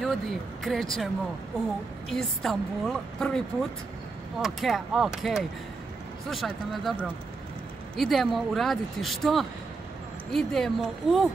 Ljudi, krećemo u Istanbul. Prvi put. Ok, ok. Slušajte me dobro. Idemo uraditi što? Idemo u...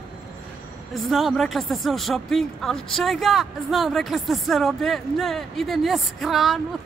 Znam, rekla ste sve u shopping, ali čega? Znam, rekla ste sve robe. Ne, idem jes hranu.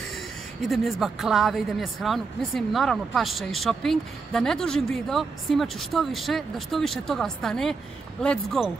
idem jes baklave, idem jes hranu. Mislim, naravno, pašće i shopping. Da ne dužim video, snimat ću što više, da što više toga ostane. Let's go.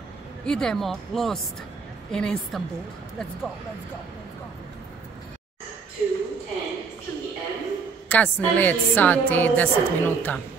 Idemo Lost in Istanbul. Let's go, let's go, let's go. Kasni let, sat i 10 minuta.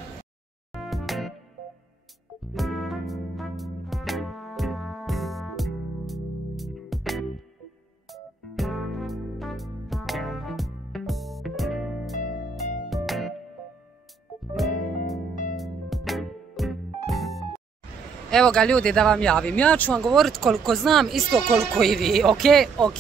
Evo ga ljudi da vam javim. Ja ću vam govoriti koliko znam, isto koliko i vi. Ok? Ok.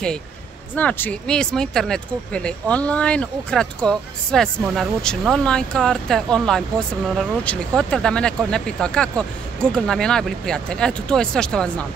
Znači, mi smo internet kupili online, ukratko sve smo naručili online karte, online posebno naručili hotel, da me neko ne pita kako, Google nam je najbolji prijatelj. Eto, to je sve što vam znam.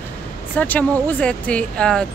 Sad ćemo uzeti e,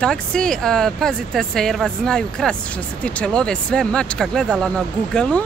taksi, e, pazite se jer vas znaju kras što se tiče love, sve mačka gledala na Google-u.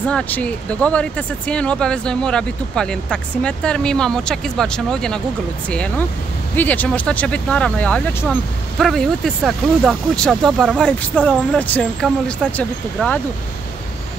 Znači, dogovorite se cijenu, obavezno je mora biti upaljen taksimetar. Mi imamo čak izbačeno ovdje na Google cijenu. Vidjet ćemo što će biti, naravno javljat ću vam. Prvi utisak, luda kuća, dobar vibe, što da vam rečem, kamo li šta će biti u gradu.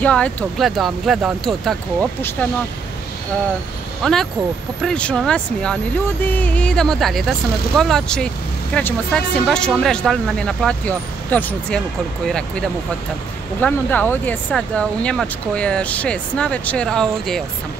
Ja, eto, gledam, gledam to tako opušteno. E, onako, poprilično nasmijani ljudi i idemo dalje, da se ne dugovlači. Krećemo s taksijem, baš ću vam reći da li nam je naplatio točnu cijenu koliko je rekao, idemo u hotel. Uglavnom da, ovdje je sad u Njemačkoj je šest na večer, a ovdje je osam.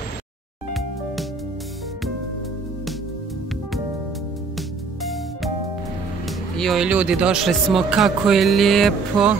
Joj ljudi, došli smo, kako je lijepo.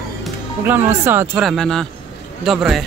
Uglavnom sat vremena, dobro je.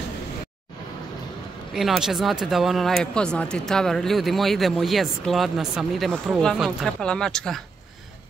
Inače, znate da ono najpoznati tavar, ljudi moji, idemo jest, gladna sam, idemo prvo u hotel. Uglavnom, krepala mačka.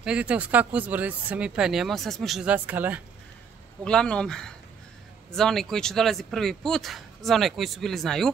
Vidite uz kakvu uzbrdicu se mi penjemo, sad smo išli za skale. Uglavnom, za oni koji će dolazi prvi put, za one koji su bili znaju,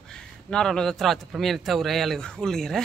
naravno da trebate promijeniti eure ili u lire.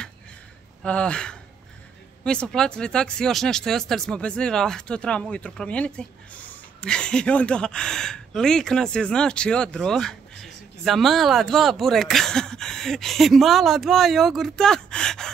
mi smo platili taksi još nešto i ostali smo bez lira, to trebamo ujutro promijeniti. I onda lik nas je znači odro za mala dva bureka i mala dva jogurta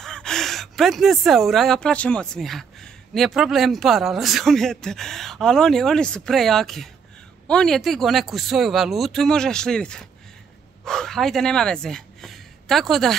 15 eura, ja plaćam od smijeha. Nije problem para, razumijete, ali oni, oni su prejaki. On je digao neku svoju valutu i možeš li vidjeti. Hajde, nema veze. Tako da,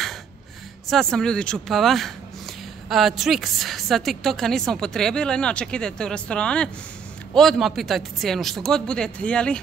sad sam ljudi čupava. tricks sa TikToka nisam upotrijebila, inače idete u restorane, odmah pitajte cijenu što god budete jeli,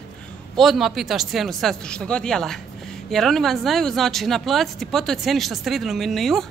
odmah pitaš cijenu sestru što god jela. Jer oni vam znaju, znači, naplatiti po toj cijeni što ste vidjeli u meniju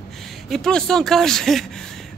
i plus on kaže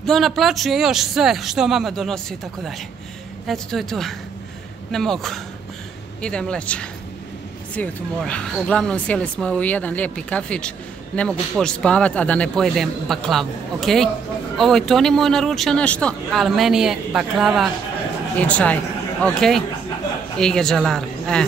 da naplaćuje još sve što mama donosi i tako dalje. Eto, to je to. Ne mogu. Idem leće. See you tomorrow. Uglavnom sjeli smo u jedan lijepi kafić. Ne mogu poći spavat, a da ne pojedem baklavu. Ok? Ovo je Toni moj naručio nešto, ali meni je baklava i čaj. Ok? I geđalar. E,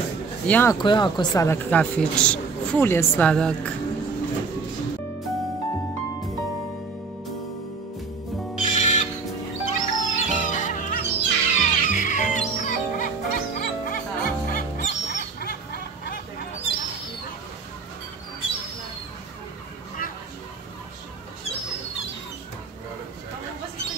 jako, jako sladak kafić. Ful je sladak.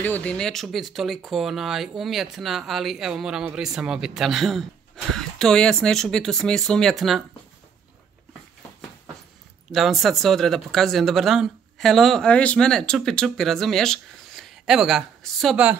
Ljudi, neću biti toliko onaj, umjetna, ali evo moramo brisati mobitel. to jest, neću biti u smislu umjetna. Da vam sad se odreda pokazujem, dobar dan. Hello, a viš mene, čupi čupi, razumiješ? Evo ga, soba,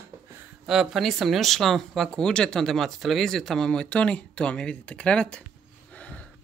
e, pa nisam ni ušla, ovako uđete, onda imate televiziju, tamo je moj Toni, tu vam je vidite krevet.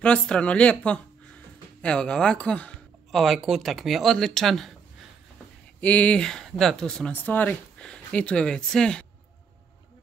Prostrano, lijepo, evo ga ovako, ovaj kutak mi je odličan. I da, tu su nam stvari. I tu je WC.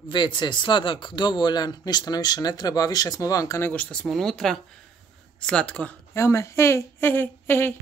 WC sladak, dovoljan, ništa nam više ne treba, više smo vanka nego što smo unutra. Slatko. Evo me, hej, hej, hej.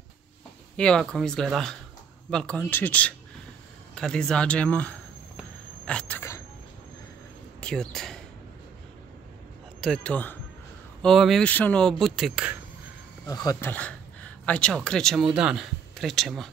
I ovako mi izgleda balkončić kad izađemo. Eto ga. Cute. To je to. Ovo mi je više ono butik. hotela. Aj čao, krećemo u dan. Krećemo.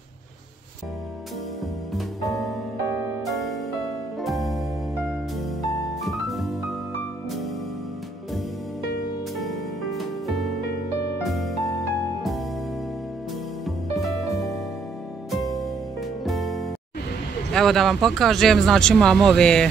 Evo da vam pokažem, znači imam ove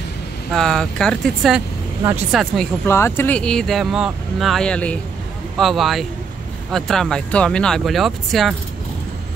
kartice, znači sad smo ih uplatili i idemo na jeli, ovaj tramvaj, to vam je najbolja opcija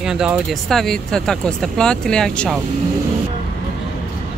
i onda ovdje stavite, tako ste platili, aj čao.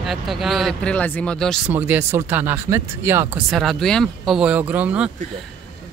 Eto ga, ljudi prilazimo, došli smo gdje je Sultan Ahmed, jako se radujem, ovo je ogromno.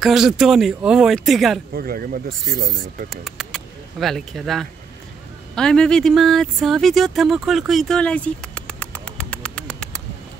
Kaže Toni, ovo je tigar. Pogledaj, ima 10 kila, 15. Velik je, da. Ajme vidi maca, vidi od tamo koliko ih dolazi.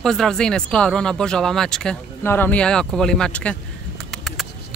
Pozdrav za Ines Klaru, ona božava mačke. Naravno ja jako volim mačke.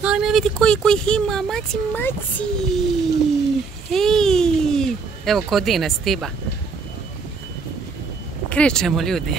Ajme vidi koji koji ih ima, maci, maci. Hej. Evo kod Ines Tiba. Krećemo ljudi.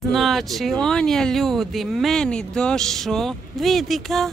Znači, on je ljudi meni došao, vidi ga,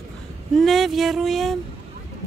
ne vjerujem,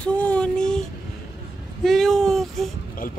tu ni ljudi. Ali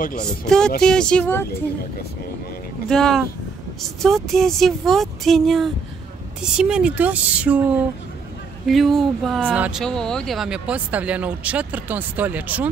Što ti je životinja? Da, što ti je životinja? Ti si meni došao. Ljubav. Znači ovo ovdje vam je postavljeno u četvrtom stoljeću.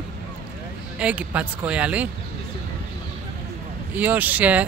Egipatsko, jeli? Još je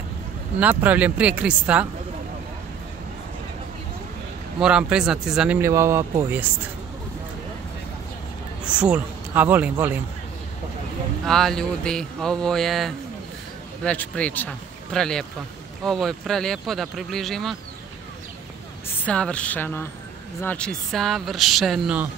napravljen prije Krista. Moram priznati zanimljiva ova povijest. Full. A volim, volim. A ljudi, ovo je već priča. Prelijepo. Ovo je prelijepo da približimo. Savršeno. Znači savršeno.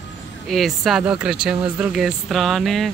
I sad okrećemo s druge strane.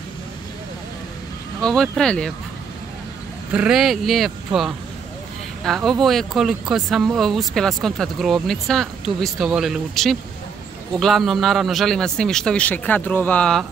Ovo je prelijepo. Prelijepo. A ovo je koliko sam uspjela skontat grobnica. Tu bi isto volili ući. Uglavnom, naravno, želim vas snimiti što više kadrova,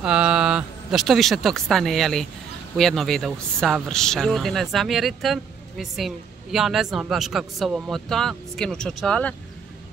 da što više tog stane, jeli, u jednom videu. Savršeno. Ljudi, ne zamjerite. Mislim, ja ne znam baš kako se ovo mota. Skinu čočale.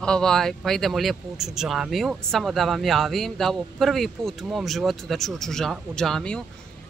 Ovaj, pa idemo lijepo ući u džamiju. Samo da vam javim da ovo prvi put u mom životu da ću ući u džamiju.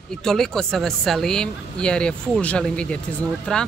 I toliko se veselim jer je full želim vidjeti iznutra.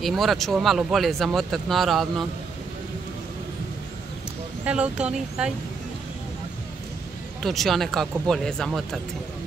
I morat ću ovo malo bolje zamotati, naravno. Hello Tony, hi tu ću ja nekako bolje zamotati.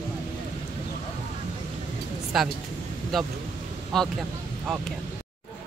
Staviti. Dobro. Ok. Ok.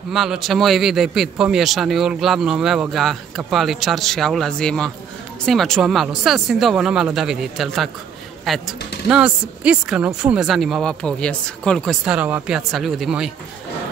Malo će moji vide i pit pomiješani, uglavnom evo ga kapali čaršija ulazimo. Snimat ću vam malo, sasvim dovoljno malo da vidite, jel tako? Eto, nas iskreno, ful me zanima ova povijest, koliko je stara ova pjaca, ljudi moji.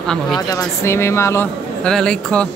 Amo vidjeti. Da vam snimi malo, veliko.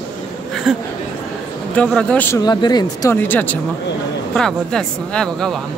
Dobro došli u labirint, to ni ćemo pravo, desno, evo ga vam.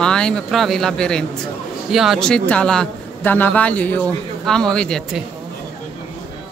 Ajme, pravi labirint. Ja čitala da navaljuju, amo vidjeti.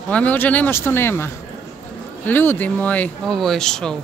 Ajme, ovdje nema što nema. Ljudi moji, ovo je show.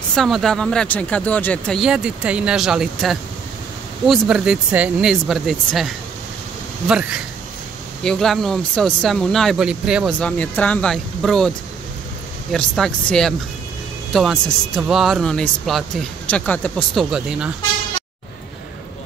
Samo da vam rečem kad dođete, jedite i ne žalite. Uzbrdice, nizbrdice, vrh i uglavnom sve u svemu najbolji prijevoz vam je tramvaj, brod, jer s taksijem to vam se stvarno ne isplati. Čekate po 100 godina.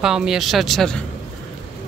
Pao mi je šećer,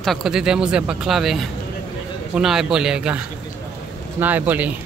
tako da idem uzeti baklave u najboljega. Najbolji.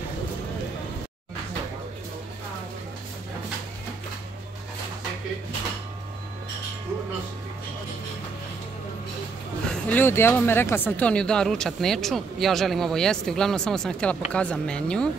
Ljudi, evo me rekla sam to ni da ručat neću, ja želim ovo jesti, uglavnom samo sam htjela pokazati menju,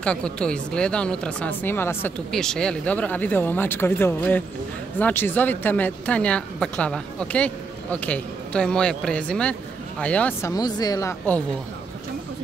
kako to izgleda, unutra sam snimala, sve tu piše, je li dobro, a vidi ovo mačko, vidi ovo je. Znači, zovite me Tanja Baklava, ok? Ok, to je moje prezime, a ja sam uzela ovo.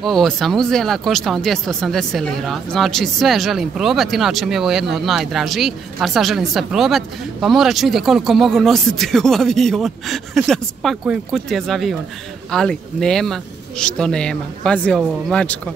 Ovo sam uzela, košta vam 280 lira. Znači sve želim probati, inače mi je ovo jedno od najdražijih, ali sad želim sve probati, pa morat ću vidjeti koliko mogu nositi u avion, da spakujem kutije za avion. Ali nema što nema. Pazi ovo, mačko,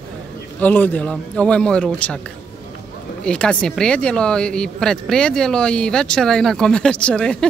ludilo. Ovo je moj ručak. I kasnije prijedjelo, i pred prijedjelo, i večera, i nakon večere.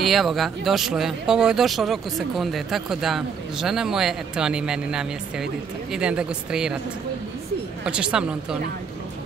I evo ga, došlo je. Ovo je došlo roku sekunde, tako da žena moje, eto oni meni namjestio, vidite. Idem degustrirat. Hoćeš sa mnom, Toni?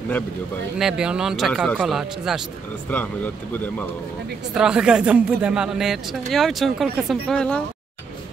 Ne bi ljubav. Ne bi, on, on čeka zašto? kolač. Zašto? Strah me da ti bude malo ovo. Strah ga je da mu bude malo neće. Javit ću vam koliko sam pojela.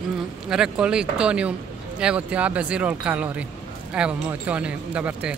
Mm, rekao lik Toniju, evo ti abe zero kalori. Evo moj Toni, dobar tek.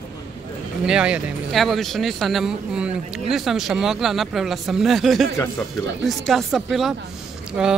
Ja jedem. Evo više nisam, ne, nisam više mogla, napravila sam nered. Kasapila. Iskasapila.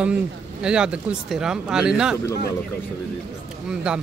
Um, ja degustiram, ali na, je to bilo malo kao što vidite. da.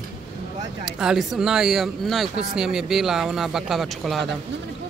Ali naj, najukusnije mi je bila ona baklava čokolada.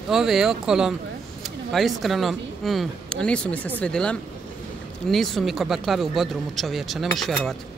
Ove okolo, pa iskreno, mm, nisu mi se svidile. Nisu mi ko baklave u Bodrumu čovječe, ne možeš vjerovati.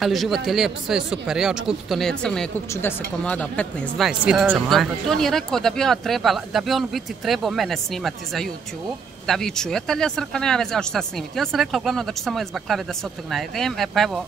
Ali život je lijep, sve je super. Ja ću kupiti one crne, kupit ću 10 komada, 15, 20, vidit ćemo. dobro, to nije rekao da bi ja trebala, da bi on biti trebao mene snimati za YouTube, da vi čujete, ali ja sam rekla, nema veze, ja ću šta snimiti. Ja sam rekla uglavnom da ću samo jesti baklave da se od tog najedem, e pa evo,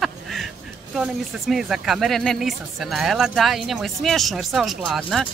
to ne mi se smije za kamere, ne nisam se najela, da i njemu je smiješno jer sam još gladna.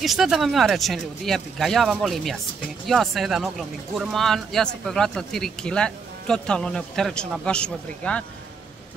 I što da vam ja rečem ljudi, jebi ga, ja vam volim jesti. Ja sam jedan ogromni gurman, ja sam povratila 3 kile, totalno neopterećena, baš me briga.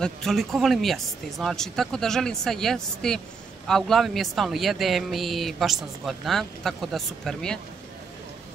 E, Toliko volim jesti, znači, tako da želim sad jesti, a u glavi mi je stalno jedem i baš sam zgodna, tako da super mi je.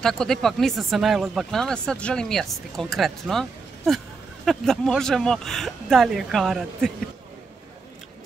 Tako da ipak nisam se najela od baklava, sad želim jesti konkretno, da možemo dalje karati.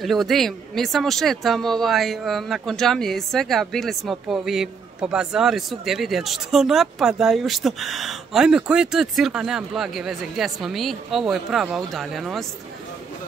Ljudi, mi samo šetamo ovaj, e, nakon džamije i svega, bili smo po, ovi, po bazaru i svugdje vidjeti što napadaju, što... Ajme, koji je to cirk? A nemam blage veze, gdje smo mi? Ovo je prava udaljenost.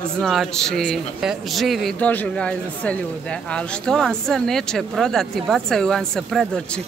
Znači, e, živi doživljaj za sve ljude, ali što vam sve neće prodati, bacaju vam se pred oči.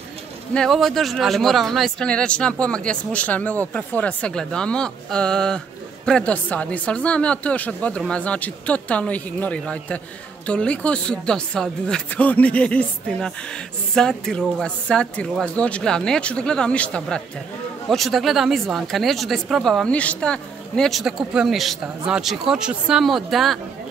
Ne, ovo je doživljaj Ali moram vam najiskrenije reći, nemam pojma gdje smo ušli, ali mi ovo prefora sve gledamo. E, predosadni su, ali znam ja to još od Bodruma, znači totalno ih ignorirajte. Toliko su dosadni da to nije istina. Satiru vas, satiru vas, dođi gledam. Neću da gledam ništa, brate. Hoću da gledam izvanka, neću da isprobavam ništa, neću da kupujem ništa. Znači, hoću samo da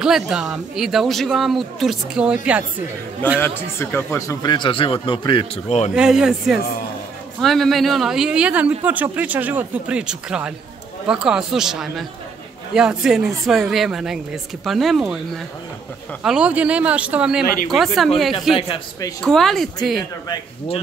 gledam i da uživam u turskoj pjaci. Najjači su kad počnu pričat životnu priču. On. E, jes, jes. Ajme, meni ono, je- jedan mi počeo pričati životnu priču, kralj. Pa kao, slušaj me. Ja cijenim svoje vrijeme na engleski, pa nemoj me. Ali ovdje nema što vam nema. Kosa mi put je it hit. Quality.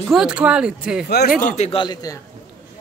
Good quality. First quality.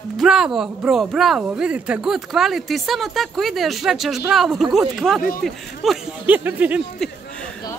Bravo, bro, bravo, vidite, good quality. Samo tako ideš, rečeš bravo, good quality. Oj, jebim ti.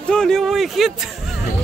To nije moj hit.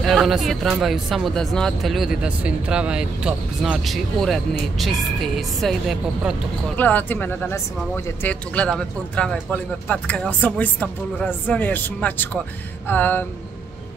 Evo nas u tramvaju, samo da znate ljudi da su im tramvaji top, znači uredni, čisti, sve ide po protokolu. Gleda ti mene da ne imam ovdje tetu, gleda me pun tramvaj, boli me patka, ja sam u Istanbulu, razumiješ, mačko. Um,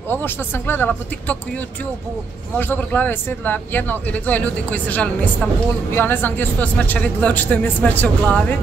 ovo što sam gledala po TikToku, YouTubeu, možda dobro glave je sjedla jedno ili dvoje ljudi koji se žele na Istanbul. Ja ne znam gdje su to smeće vidjeli, očito im je smeće u glavi.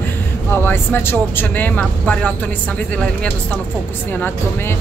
Ovaj, smeće uopće nema, bar ja to nisam vidjela ili mi jednostavno fokus nije na tome.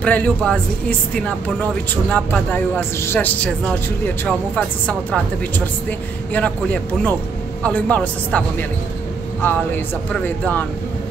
Preljubazni, istina, ponovit ću, napadaju vas žešće, znači liječe vam u facu, samo trebate biti čvrsti i onako lijepo, no, ali malo sa stavom, jeli. Ali za prvi dan,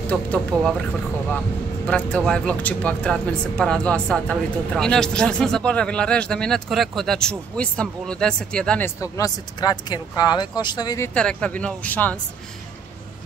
top topova, vrh vrhova. Brate, ovaj vlog će pak trajati, meni se para dva sata, ali vi to tražite. I nešto što sam zaboravila reći, da mi netko rekao da ću u Istanbulu 10.11. nositi kratke rukave, kao što vidite, rekla bi novu šans.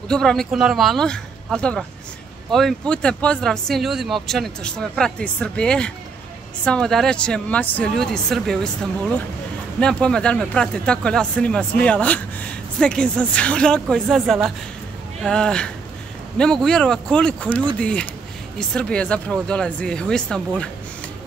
U Dubrovniku normalno, ali dobro. Ovim putem pozdrav svim ljudima općenito što me prati iz Srbije. Samo da rečem, masu ljudi iz Srbije u Istanbulu. Nemam pojma da li me prate tako, ali ja se njima smijala. S nekim sam se onako izazala. E, ne mogu vjerovati koliko ljudi iz Srbije zapravo dolazi u Istanbul.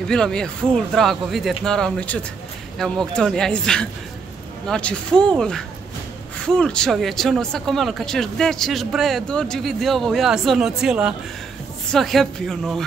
I bilo mi je full drago vidjeti, naravno i čut, evo mog Tonija iza. Znači, full, full čovječ, ono svako malo kad ćeš, gdje ćeš bre, dođi vidi ovo, ja ono cijela, sva happy, ono.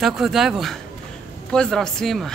Tako da evo, pozdrav svima.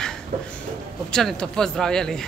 Općenito pozdrav, jeli,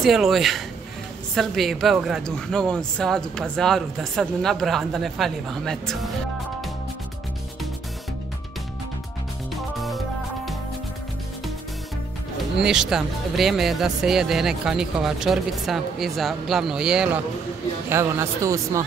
cijeloj Srbiji, Beogradu, Novom Sadu, Pazaru, da sad ne nabrajam, da ne fali vam, eto. Ništa, vrijeme je da se jede neka njihova čorbica i za glavno jelo. Evo nas tu smo.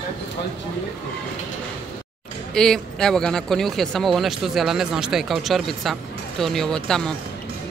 I evo ga, nakon juhe sam ovo nešto uzela, ne znam što je kao čorbica, to ni ovo tamo.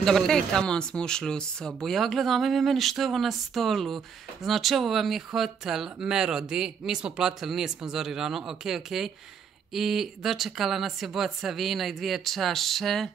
Dobar tek. Tamo smo ušli u sobu. Ja gledam, ajme meni što je ovo na stolu. Znači, ovo vam je hotel Merodi. Mi smo platili, nije sponzorirano, ok, ok. I dočekala nas je boca vina i dvije čaše.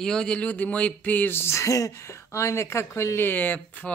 I ovdje ljudi moji piše, ajme kako lijepo.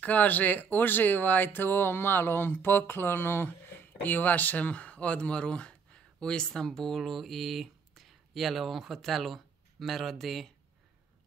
Kaže, uživajte u ovom malom poklonu i u vašem odmoru u Istanbulu i jele ovom hotelu Merodi.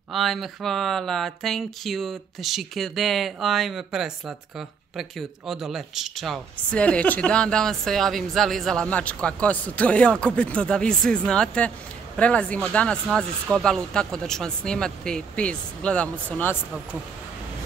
Ajme, hvala, thank you, tešikede, ajme, preslatko, prekjut, odo leč, čao. Sljedeći dan da vam se javim zalizala mačku, a kosu, to je jako bitno da vi svi znate. Prelazimo danas na Azijsku obalu, tako da ću vam snimati pis, gledamo se u nastavku.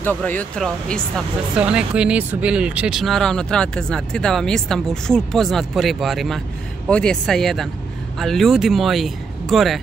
Dobro jutro, Istanbul. Za sve one koji nisu bili Ličić, naravno trebate znati da vam Istanbul full poznat po ribarima. Ovdje je sa jedan, ali ljudi moji, gore,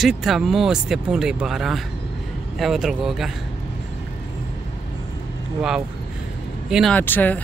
čitav most je pun ribara. Evo drugoga. Wow. Inače,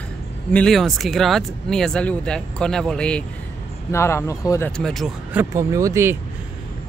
milionski grad nije za ljude ko ne voli naravno hodat među hrpom ljudi.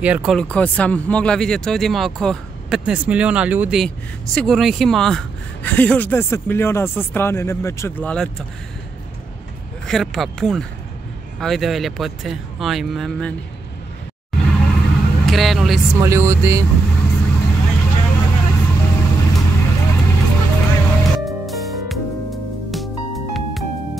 Jer koliko sam mogla vidjeti ovdje ima oko 15 miliona ljudi, sigurno ih ima još 10 miliona sa strane, ne bi me čudila, ali eto. Hrpa pun. A video je ljepote, ajme meni. Krenuli smo ljudi.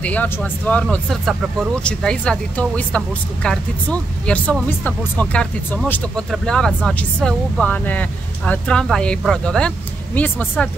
Ljudi, ja ću vam stvarno od srca preporučiti da izvadite ovu istambulsku karticu, jer s ovom istambulskom karticom možete upotrebljavati znači sve ubane, tramvaje i brodove. Mi smo sad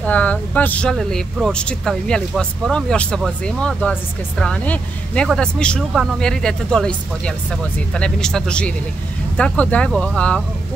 baš željeli proći čitavim jeli Bosporom, još se vozimo do azijske strane, nego da smo išli ubanom jer idete dole ispod jeli se vozite, ne bi ništa doživjeli. Tako da evo,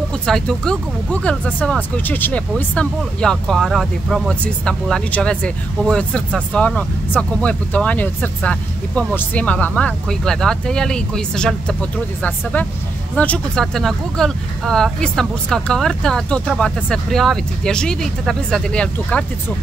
ukucajte u Google, za sve vas koji će ići lijepo u Istanbul, ja koja radi promociju Istanbula, niđe veze, ovo je od srca stvarno, svako moje putovanje je od srca i pomoć svima vama koji gledate, jeli, i koji se želite potruditi za sebe. Znači ukucate na Google Istanbulska karta, to trebate se prijaviti gdje živite da bi izadili tu karticu.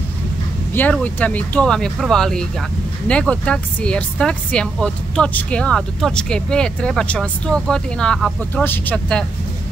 Vjerujte mi, to vam je prva liga nego taksi, jer s taksijem od točke A do točke B treba će vam 100 godina, a potrošit ćete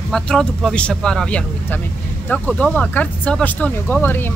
ma troduplo više para, vjerujte mi. Tako da ova kartica, baš to ne govorim,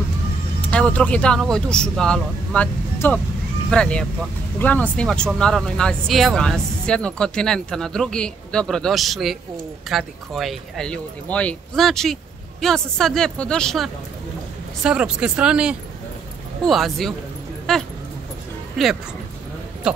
evo drugi dan ovo dušu dalo, ma to prelijepo. Uglavnom snimat ću vam naravno i na I evo nas s jednog kontinenta na drugi, dobrodošli u Kadikoj, ljudi moji. Znači, ja sam sad lijepo došla s evropske strane u Aziju. E, lijepo, top.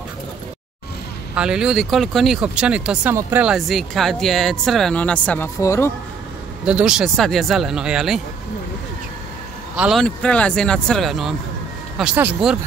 Ali ljudi, koliko njih općenito samo prelazi kad je crveno na samaforu, do duše sad je zeleno, jeli? Ali oni prelaze na crvenom. A štaš borba?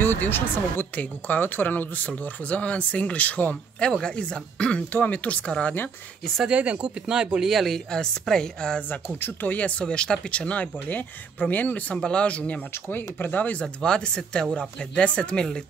ljudi, ušla sam u butigu koja je otvorena u Dusseldorfu, zove vam se English Home. Evo ga iza, to vam je turska radnja i sad ja idem kupiti najbolji jeli e, sprej e, za kuću, to je ove štapiće najbolje. Promijenili sam ambalažu u Njemačkoj i prodavaju za 20 eura 50 ml.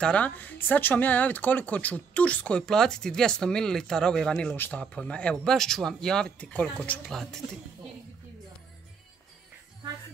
Sad ću vam ja javiti koliko ću u Turskoj platiti 200 ml ove vanile u štapovima. Evo, baš ću vam javiti koliko ću platiti.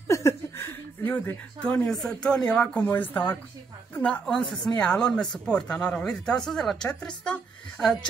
Ljudi, to nije, ovako moj stavak. Na, on se smije, ali on me suporta, naravno. Vidite, ja sam uzela 400, 4,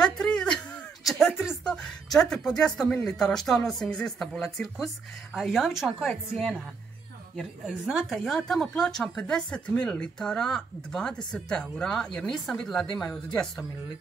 400, 4 po 200 ml, što nosim iz Istanbula, cirkus. A javit ću vam koja je cijena. Jer, znate, ja tamo plaćam 50 ml, 20 eura, jer nisam vidjela da imaju od 200 ml.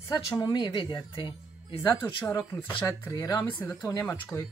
Sad ćemo mi vidjeti. I zato ću ja roknuti 4, jer ja mislim da to u Njemačkoj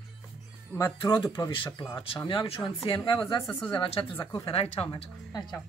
ma troduplo više plaćam. Javit ću vam cijenu. Evo, za sam uzela četiri za kufer. Aj, čao, mačka. Aj, čao.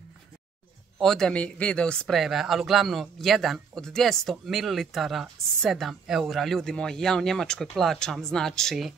Ode mi video sprejeve, ali uglavnom jedan od 200 ml 7 eura. Ljudi moji, ja u Njemačkoj plaćam, znači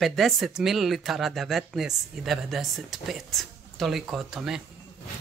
50 ml 19 i 95. Toliko o tome.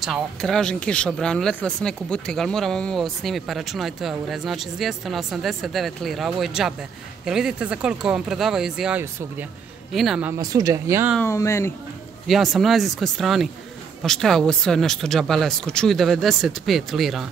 Ćao. Tražim kišobranu, letila sam neku butigu, ali moram ovo snimiti pa računajte eure. Znači, s 200 na 89 lira, ovo je džabe. Jer vidite za koliko vam prodavaju iz jaju svugdje. I nama, ma suđe, ja o meni, ja sam na azijskoj strani. Pa šta je ovo sve nešto džabalesko? Čuj 95 lira.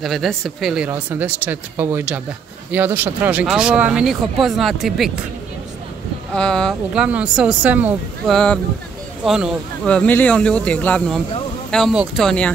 95 lira, 84, pa ovo je džabe. Ja došla tražim kišobran. A ovo vam je njihov poznati bik. uglavnom sve u svemu, ono, milion ljudi uglavnom. Evo mog Tonija,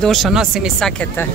duša, nosi mi sakete.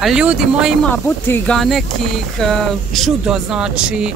A ljudi moji ima butiga nekih čudo, znači,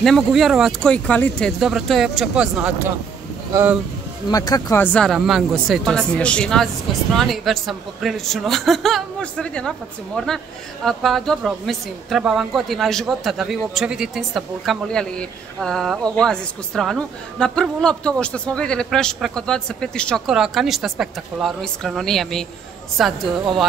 ne mogu vjerovati koji kvalitet, dobro to je opće poznato. E, ma kakva zara, mango, sve to Pa smiješno. na azijskoj strani već sam poprilično, može se vidjeti na faci umorna, a, pa dobro, mislim, treba vam godina i života da vi uopće vidite Istanbul, kamo li je li a, ovu azijsku stranu. Na prvu loptu ovo što smo vidjeli prešli preko 25.000 koraka, ništa spektakularno, iskreno nije mi sad e, ova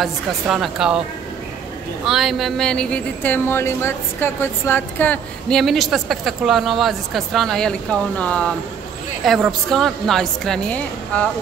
azijska strana kao Ajme, meni vidite, molim vas, kako je slatka. Nije mi ništa spektakularno ova azijska strana, je li kao na evropska, najiskrenije.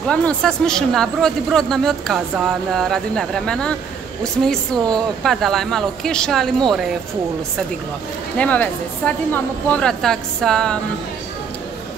Uglavnom, sad smo išli na brod i brod nam je otkazan radi nevremena. U smislu, padala je malo kiša, ali more je full se diglo. Nema veze. Sad imamo povratak sa...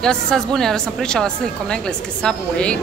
Ja sam sad zbunjena jer sam pričala s likom na engleski Subway.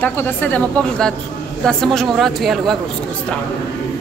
Tako da se idemo pogledat da se možemo vratiti u evropsku stranu.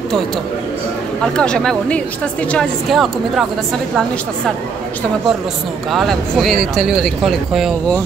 To je to. Ali kažem, evo, ni, što se tiče azijske, jako mi je drago da sam vidjela ništa sad što me borilo s noga, ali evo, Vidite ljudi koliko je ovo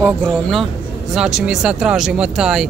ogromno. Znači mi sad tražimo taj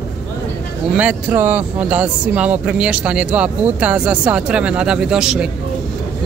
u metro, onda imamo premještanje dva puta za sat vremena da bi došli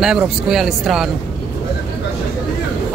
na evropsku jeli stranu.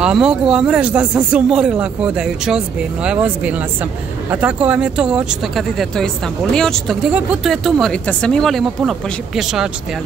A mogu vam reći da sam se umorila hodajući, ozbiljno, evo ozbiljna sam. A tako vam je to očito kad idete u Istanbul. Nije očito, gdje god putujete umorite se, mi volimo puno pješačiti, jel?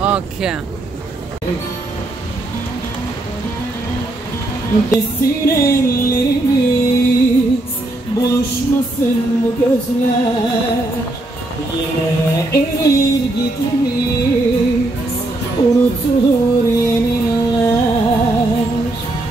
Ok. Desin ellerimiz Buluşmasın bu gözler Yine erir Unutulur yeminler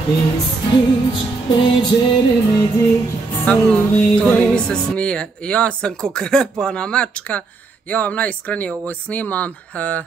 Biz hiç beceremedik Samo sevmeyi to de mi se smije. Ja sam ko krepana mačka. Ja vam najiskrenije ovo snimam. E,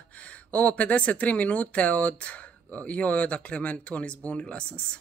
ovo 53 minute od... Joj, odakle je meni to ni zbunila sam se.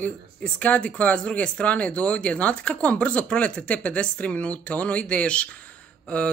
I- Iz Kadikoja s druge strane do ovdje. Znate kako vam brzo prolete te 53 minute? Ono ideš e,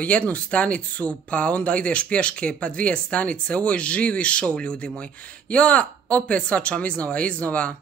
jednu stanicu, pa onda ideš pješke, pa dvije stanice. Ovo je živi show, ljudi moji. Ja opet svačam iznova iznova.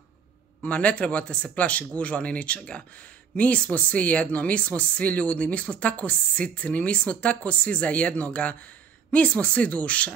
Ma ne trebate se plaši gužva ni ničega. Mi smo svi jedno, mi smo svi ljudi, mi smo tako sitni, mi smo tako svi za jednoga. Mi smo svi duše.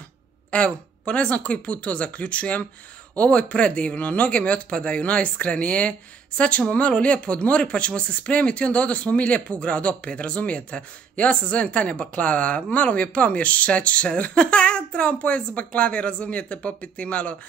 Evo, po ne znam koji put to zaključujem. Ovo je predivno, noge mi otpadaju najiskrenije. Sad ćemo malo lijepo odmori pa ćemo se spremiti i onda odosmo mi lijepo u grad opet, razumijete? Ja se zovem Tanja Baklava, malo mi je pao mi je šećer. Trebam pojesti baklave, razumijete, popiti malo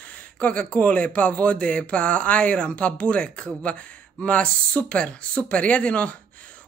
Coca-Cola, pa vode, pa ajran, pa burek. Ma, ma super, super, jedino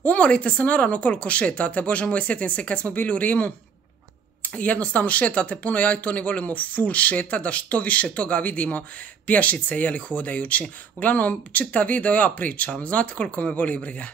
umorite se naravno koliko šetate. Bože moj, sjetim se kad smo bili u Rimu, jednostavno šetate puno, ja i to ne volimo full šeta, da što više toga vidimo pješice jeli hodajući. Uglavnom, čita video ja pričam, znate koliko me boli briga.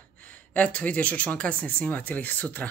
Eto, vidjet ću, ću vam kasnije snimati ili sutra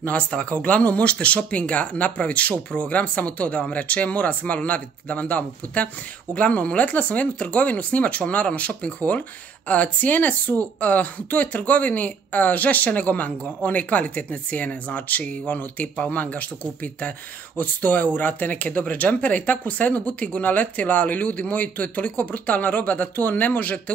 nastavak. A uglavnom možete shoppinga napraviti show program, samo to da vam rečem, mora se malo naviti da vam dam upute. Uglavnom, uletila sam u jednu trgovinu, snimat ću vam naravno shopping haul. A, cijene su a, u toj trgovini a, žešće nego mango, one kvalitetne cijene, znači ono tipa manga što kupite od 100 eura, te neke dobre džempere i tako sa jednu butigu naletila, ali ljudi moji, to je toliko brutalna roba da to ne možete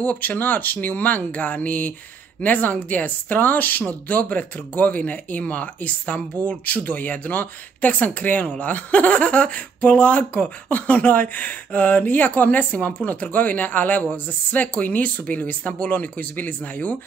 uopće naći ni u manga, ni ne znam gdje, strašno dobre trgovine ima Istanbul, čudo jedno, tek sam krenula, polako, onaj, e, iako vam ne snimam puno trgovine, ali evo, za sve koji nisu bili u Istanbulu, oni koji su bili znaju,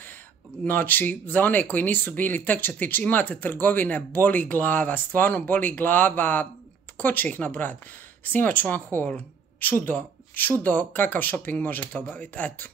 znači, za one koji nisu bili, tek ćete ići, imate trgovine, boli glava, stvarno boli glava, ko će ih nabrati? Snimat ću vam haul, čudo, čudo kakav shopping možete obaviti, eto,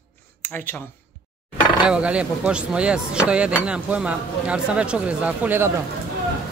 aj čao. Evo ga, lijepo, pošli smo jest, što jedem, nemam pojma, ali sam već ugrizla, ful je dobro.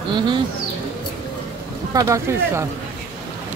Mhm. Pada kiša.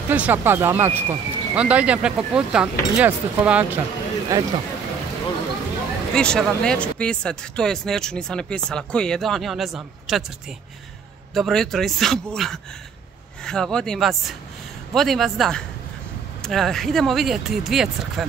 Kiša pada, mačko. Onda idem preko puta jesti kovača. Eto. Više vam neću pisat, to jest neću, nisam ne pisala. Koji je dan, ja ne znam, četvrti. Dobro jutro Istanbul. A, Vodim vas, vodim vas, da. E, idemo vidjeti dvije crkve. E,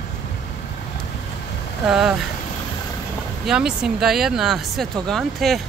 ja mislim da je jedna Svetog Ante,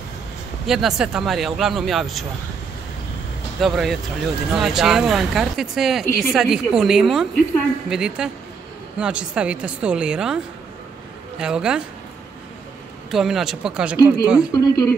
jedna Sveta Marija, uglavnom javit ću vam. Dobro jutro ljudi, novi Znači, dan. evo vam kartice i sad ih punimo. Vidite? Znači stavite 100 lira. Evo ga. Tu vam inače pokaže koliko je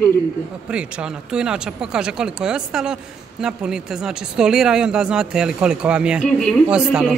verildi. priča ona. Tu inače pokaže koliko je ostalo. Napunite znači 100 lira i onda znate koliko vam je ostalo.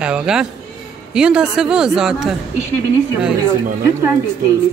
Evo ga. I onda se vozate. İşleminiz yapılıyor. Lütfen bekleyiniz.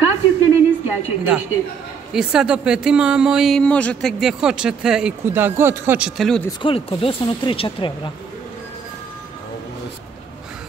Kart yüklemeniz gerçekleşti. I sad opet imamo i možete gdje hoćete i kuda god hoćete ljudi. S koliko? Doslovno 3-4 eura.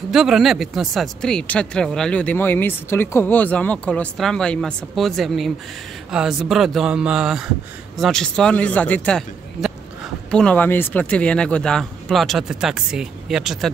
Dobro, nebitno sad, 3-4 eura ljudi moji, mi se toliko vozamo okolo s tramvajima sa podzemnim, a, s brodom, a, znači stvarno izadite, da, puno vam je isplativije nego da plaćate taksi, jer ćete,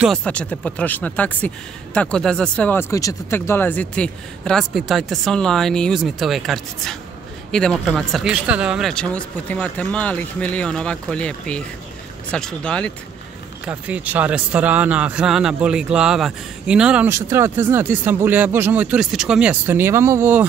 dosta ćete potrošiti na taksi, tako da za sve vas koji ćete tek dolaziti, raspitajte se online i uzmite ove kartice. Idemo prema crkvi. I što da vam rečem, usput imate malih milion ovako lijepih, sad ću udaliti, kafića, restorana, hrana, boli glava. I naravno što trebate znati, Istanbul je, bože moj, turističko mjesto. Nije vam ovo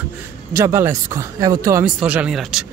džabalesko. Evo to vam isto želim reći.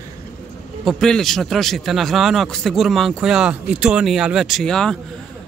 Poprilično trošite na hranu ako ste gurman ko ja, i to nije, ali već i ja.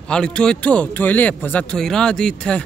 Ali to je to, to je lijepo, zato i radite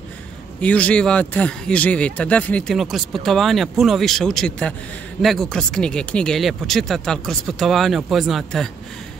i uživate i živite. Definitivno kroz putovanja puno više učite nego kroz knjige. Knjige je lijepo čitati, ali kroz putovanja upoznate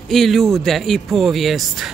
i ljude i povijest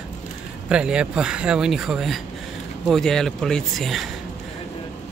prelijepo. Evo i njihove ovdje je li policije.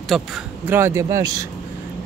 Top. Grad je baš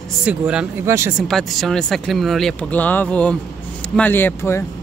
siguran i baš je simpatičan. On je sad klimnuo lijepo glavu. Ma lijepo je.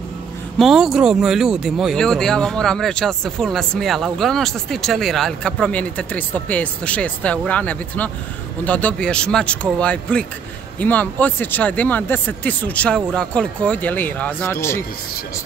Ma ogromno je ljudi moji, ogromno. Ljudi, ja vam moram reći, ja sam se full nasmijala. Uglavnom što se tiče lira, ili kad promijenite 300, 500, 600 eura, nebitno, onda dobiješ mačko ovaj plik imam osjećaj da imam 10.000 eura koliko ovdje lira, znači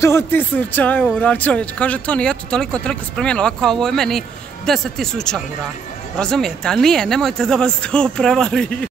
100.000 eura čovječ, kaže to nije eto toliko, toliko se promijenilo, ovako ovo je meni 10.000 eura, razumijete, ali nije, nemojte da vas to prevari.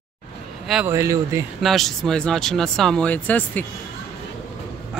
Evo je ljudi, našli smo je znači na samoj cesti,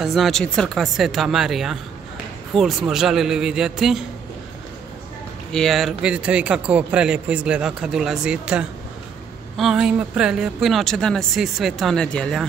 znači crkva Sveta Marija, full smo želili vidjeti, jer vidite vi kako prelijepo izgleda kad ulazite. Ajme, prelijepo. Inače, danas je i sveta nedjelja.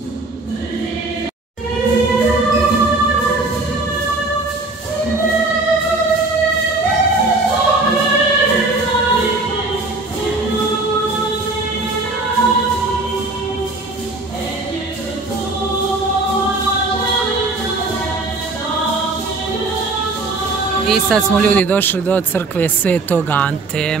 Sad smo ljudi došli do crkve Svetog Ante.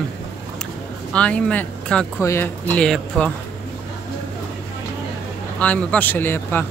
Ajme, kako je lijepo. Ajme, baš je lijepa.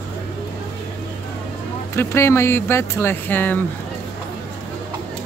Pripremaju i Betlehem.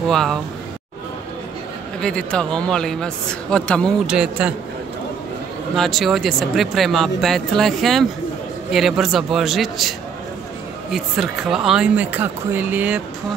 Wow. Vidite ovo, molim vas, od tamo uđete. Znači ovdje se priprema Betlehem, jer je brzo Božić. I crkva, ajme kako je lijepo.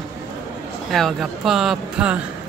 Evo ga papa.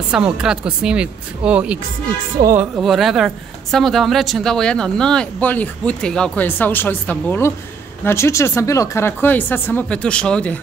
Moramo samo kratko snimiti o XXO whatever. Samo da vam rečem da ovo je jedna od najboljih butiga u kojoj sam ušla u Istanbulu. Znači, jučer sam bilo u Karakoji i sad sam opet ušla ovdje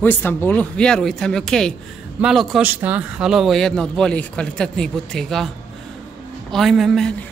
u Istanbulu. Vjerujte mi, ok, malo košta, ali ovo je jedna od boljih, kvalitetnih butiga. Ajme meni.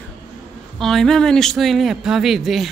Ajme meni što je lijepa, vidi.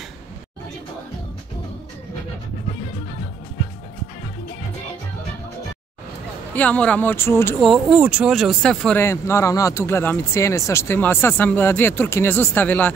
Ja moram ući uć ovdje u Sephore, naravno ja tu gledam i cijene, sve što ima. Sad sam e, dvije Turkinje zustavila,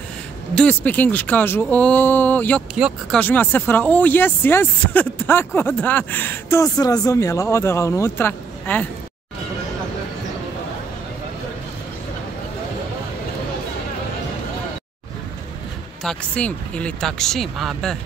do you speak English, kažu, o, jok, jok, kažu ja Sephora, o, yes, yes, tako da, to su razumjela, odala unutra, e. Taksim ili takšim, abe.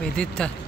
Vidite.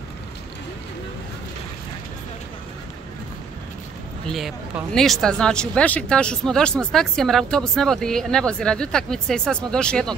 Lijepo. Ništa, znači u Bešiktašu smo došli smo s taksijem jer autobus ne, vodi, ne vozi radi utakmice i sad smo došli jednog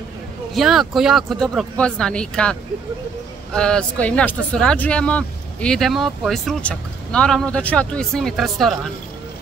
jako, jako dobrog poznanika e, s kojim nešto surađujemo i idemo pojest ručak. Naravno da ću ja tu i snimiti restoran.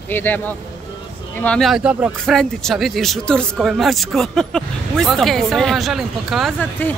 Idemo. Imam ja i dobrog frendića, vidiš, u Turskoj mačku. u Istanbulu. Ok, samo vam želim pokazati.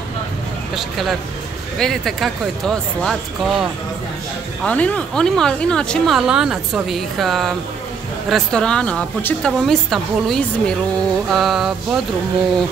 Vidite kako je to slatko. A on, on ima, inače ima lanac ovih restorana po čitavom Istanbulu, Izmiru, Bodrumu,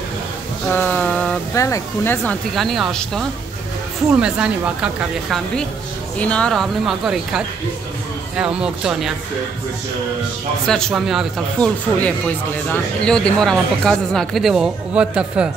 Beleku, ne znam ti ga nija što. Ful me zanima kakav je Hambi. I naravno ima gori kad. Evo mog Tonija. Sve ću vam javiti, ali full, full lijepo izgleda. Ljudi, moram vam pokazati znak. Vidimo, WTF.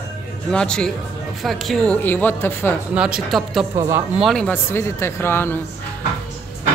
Znači, fuck you i WTF. Znači, top topova. Molim vas, vidite hranu.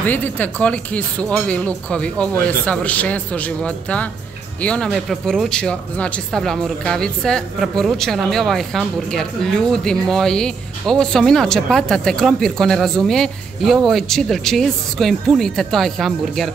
Vidite koliki su ovi lukovi. Ovo je savršenstvo života. I on nam je preporučio, znači stavljamo rukavice, preporučio nam je ovaj hamburger. Ljudi moji, ovo su vam inače patate, krompir ko ne razumije i ovo je cheddar cheese s kojim punite taj hamburger.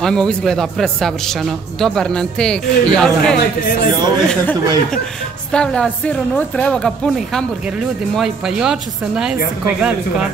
Ajmo, ovo izgleda presavršeno. Dobar nam tek. Ja Stavlja sir unutra, evo ga puni hamburger, ljudi moji, pa ja ću se najesti ko velika.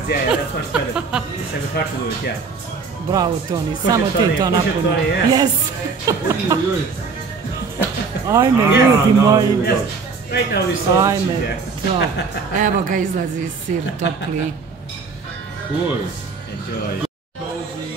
Bravo, Toni, samo ti to napuni. Yes. Ajme, ljudi moji. Ajme, to. Evo ga izlazi sir topli.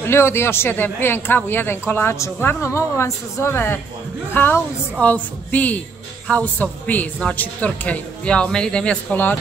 Ljudi, još jedan, pijem kavu, jedan kolač. Uglavnom, ovo vam se zove House of Bee. House of Bee, znači Turkej. Ja, meni idem jes kolač.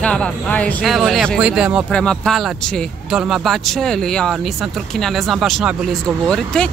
Kava, aj živle, Evo lijepo idemo prema palači Dolmabače, ili ja nisam Turkinja, ne znam baš najbolje izgovoriti.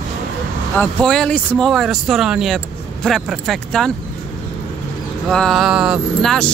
Pojeli smo, ovaj restoran je preperfektan. Naš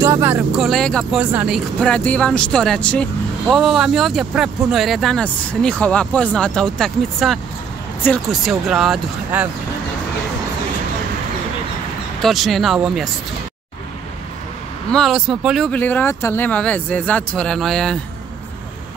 dobar kolega, poznanik, predivan, što reći. Ovo vam je ovdje prepuno jer je danas njihova poznata utakmica. Cirkus je u gradu, evo. Točnije na ovom mjestu. Malo smo poljubili vrata, ali nema veze, zatvoreno je.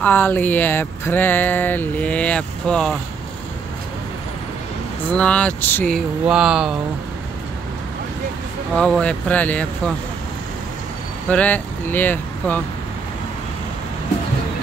Ali je prelijepo. Znači, wow. Ovo je prelijepo. Prelijepo.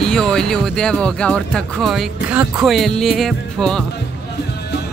Joj ljudi, evo ga ortakoj, kako je lijepo.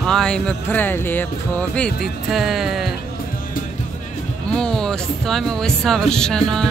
Ajme, prelijepo, vidite. Most, ajme, ovo je savršeno.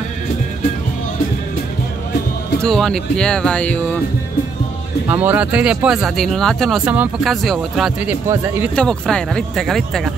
Tu oni pjevaju. A morate vidjeti pozadinu, znate ono, samo vam pokazuje ovo, trebate vidjeti pozadinu. I vidite ovog frajera, vidite ga, vidite ga.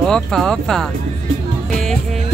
Opa, opa. Hej.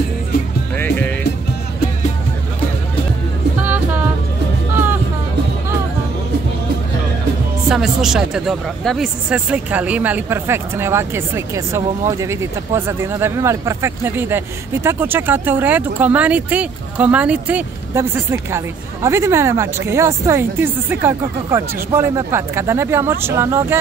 Samo slušajte dobro. Da bi se slikali, imali perfektne ovakve slike s ovom ovdje vidite pozadinu, da bi imali perfektne vide. Vi tako čekate u redu, komaniti, komaniti, da bi se slikali. A vidi mene mačke, ja stojim, ti se slikaj kako hoćeš, boli me patka, da ne bi ja močila noge,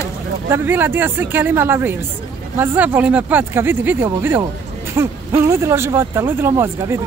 da bi bila dio slike ili imala reels. Ma zaboli me patka, vidi, vidi ovo, vidi ovo. ludilo života, ludilo mozga, vidi.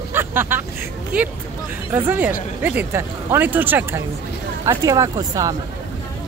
Kit, razumiješ? Vidite, oni tu čekaju, a ti ovako sama.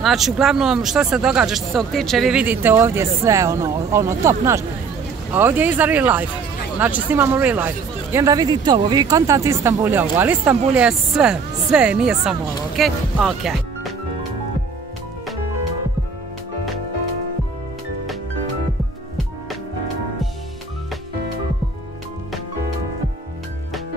Znači, uglavnom, što se događa što se ovog tiče, vi vidite ovdje sve, ono, ono, top, naš. A ovdje je iza real life. Znači, snimamo real life. I onda vidite ovo, vi kontant Istanbul je ovo, ali Istanbul je sve, sve, nije samo ovo, okej? Okej.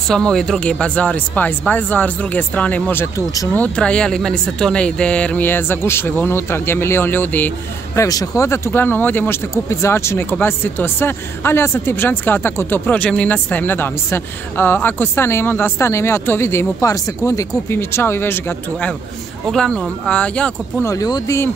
Su ovi drugi bazari, Spice Bazar, s druge strane možete ući unutra, jeli, meni se to ne ide jer mi je zagušljivo unutra gdje je milion ljudi previše hodat, uglavnom ovdje možete kupiti začine, kobasice i to sve, ali ja sam tip ženska, tako to prođem, ni nastajem, ne da mi se. ako stanem, onda stanem, ja to vidim u par sekundi, kupim i čao i veži ga tu, evo. Uglavnom, jako puno ljudi,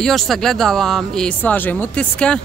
još sagledavam i slažem utiske,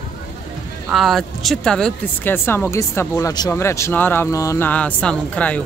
a čitave utiske samog Istanbula ću vam reći naravno na samom kraju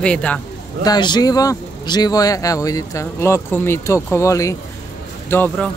vida. Da je živo, živo je, evo vidite, lokum i to ko voli, dobro,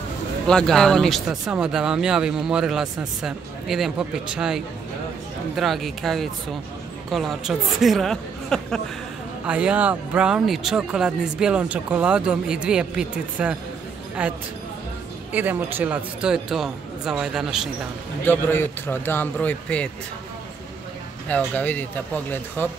lagano. Evo ništa, samo da vam javim, umorila sam se, idem popit čaj, dragi kavicu, kolač od sira. a ja brownie čokoladni s bijelom čokoladom i dvije pitice. Eto, idemo čilat, to je to za ovaj današnji dan. Dobro jutro, dan broj 5. Evo ga vidite, pogled hop.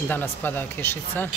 Danas pada kišica.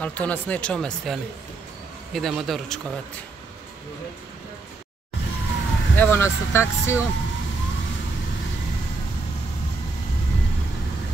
Ali to nas neće omesti, ali idemo doručkovati. Evo nas u taksiju.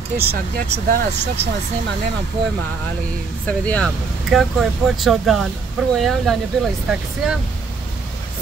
Kiša, gdje ću danas, što ću vam snima, nemam pojma, ali se vidijamo. Kako je počeo dan? Prvo javljanje bilo iz taksija,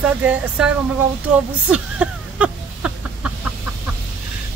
sad je sajvom u autobusu.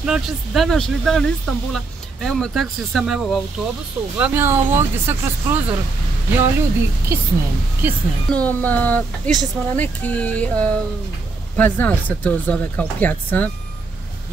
znači, današnji dan Istanbula. Evo me taksiju sam evo u autobusu, uglavnom ja ovdje sad kroz prozor. Ja ljudi, kisnem, kisnem. išli smo na neki pazar se to zove kao pjaca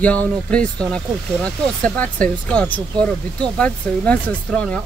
ja ono pristojna, kulturna, to se bacaju, skaču porobi, to bacaju na sve strane,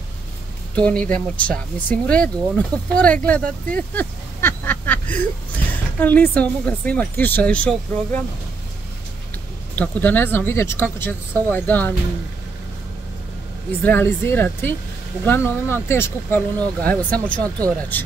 to ni idemo ča. Mislim u redu, ono, pore gledati. Ali nisam mogla snima kiša i show program. Tako da ne znam, vidjet ću kako će se ovaj dan izrealizirati. Uglavnom imam tešku palu noga, evo samo ću vam to reći.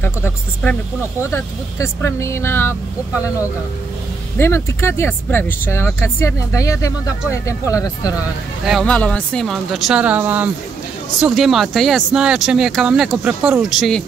Tako da ako ste spremni puno hodati, budite spremni i na upale noga. Nemam ti kad jes previše, a kad sjednem da jedem, onda pojedem pola restorana. Evo, malo vam snimam, dočaravam. Svugdje imate jes, najjače mi je kad vam neko preporuči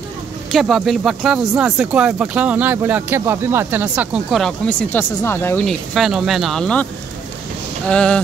kebab ili baklavu, zna se koja je baklava najbolja, kebab imate na svakom koraku, mislim to se zna da je u njih fenomenalno. E,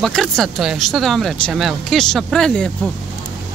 ba krcato je, što da vam rečem, evo, kiša prelijepo,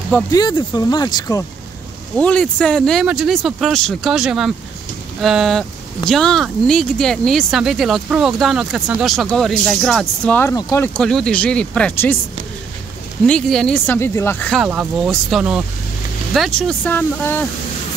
ba beautiful mačko, ulice, nema, nismo prošli, kažem vam, e, ja nigdje nisam vidjela od prvog dana od kad sam došla govorim da je grad stvarno koliko ljudi živi prečist nigdje nisam vidjela halavost ono. Veću sam e,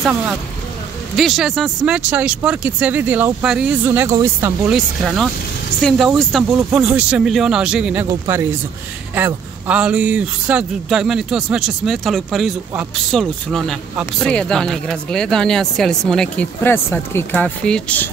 samo više sam smeća i šporkice vidjela u Parizu nego u Istanbulu iskreno. S tim da u Istanbulu puno više miliona živi nego u Parizu. Evo ali sad da je meni to smeće smetalo u Parizu, apsolutno ne. Prije daljnjeg razgledanja sjeli smo neki preslatki kafić,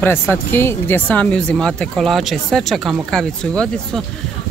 preslatki, gdje sami uzimate kolače i sve, čekamo kavicu i vodicu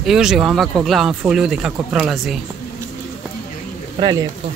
i uživam ovako, gledam full ljudi kako prolazi. Prelijepo.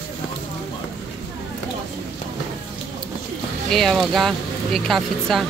I evo ga, i kafica.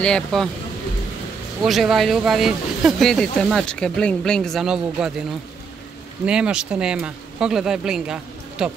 Lijepo. Uživaj ljubavi. Vidite mačke, bling, bling za novu godinu. Nema što nema. Pogledaj blinga. Top.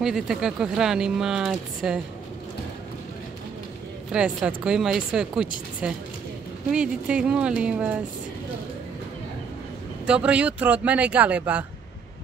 Vidite kako hrani mace. Preslatko, ima i svoje kućice. Vidite ih, molim vas. Dobro jutro od mene i Galeba.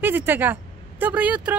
Vidite ga. Dobro jutro.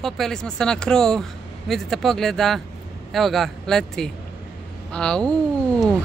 Popeli smo se na krov. Vidite, pogleda. Evo ga, leti. Au!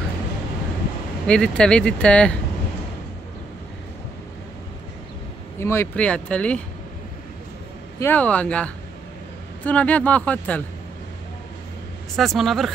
Vidite, vidite. I moji prijatelji. Evo vam ga. Tu nam je odmah hotel. Sad smo na vrh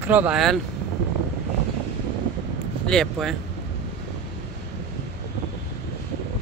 krova, jel? Lijepo je.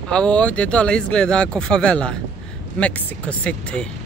A ovo ovdje dole izgleda ako favela. Mexico City.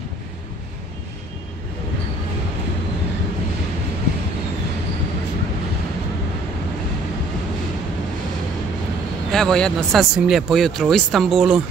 Evo jedno sasvim lijepo jutro u Istanbulu.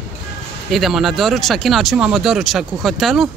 Idemo na doručak. Inače imamo doručak u hotelu,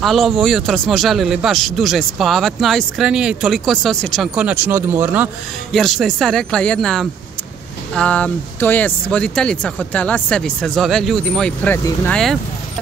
ali ovo jutro smo želili baš duže spavat najiskrenije i toliko se osjećam konačno odmorno. Jer što je sad rekla jedna, to je voditeljica hotela, sebi se zove, ljudi moji predivna je.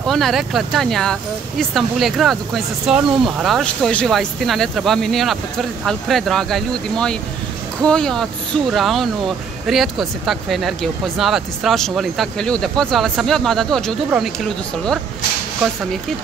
Ona rekla, Tanja, Istanbul je grad u kojem se stvarno umaraš, to je živa istina, ne treba mi ni ona potvrditi, ali predraga, ljudi moji, koja cura, ono, rijetko se takve energije upoznavati, strašno volim takve ljude. Pozvala sam i odmah da dođe u Dubrovnik ili u Dusseldorf, ko sam je hit.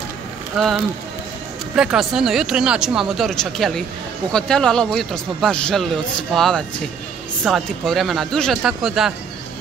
prekrasno jedno jutro, inače imamo doručak, jeli, u hotelu, ali ovo jutro smo baš želili odspavati sat i po vremena duže, tako da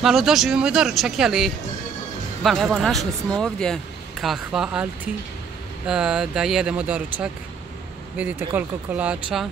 malo doživimo i doručak, jeli, Evo, našli smo ovdje kahva alti, e, da jedemo doručak. Vidite koliko kolača.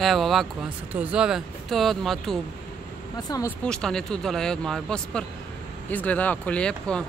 Evo, ovako vam se to zove. To je odmah tu, a samo spuštanje tu dole je odmah Bospor. Izgleda jako lijepo,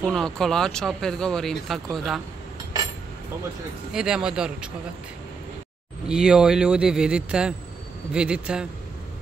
puno kolača, opet govorim, tako da idemo doručkovati. Joj, ljudi, vidite, vidite,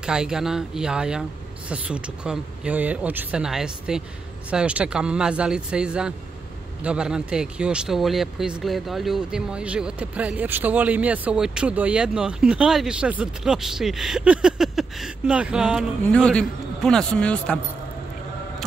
kajgana, jaja sa sučukom. Joj, hoću se najesti. Sad još čekam mazalice iza. Dobar nam tek, još što ovo lijepo izgleda, ljudi moji, život je prelijep, što volim jes, ovo je čudo jedno, najviše se troši na hranu. Ljudi, puna su mi usta,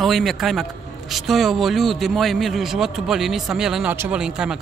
ovo im je kajmak. Što je ovo ljudi moji mili u životu bolji, nisam jela, inače volim kajmak.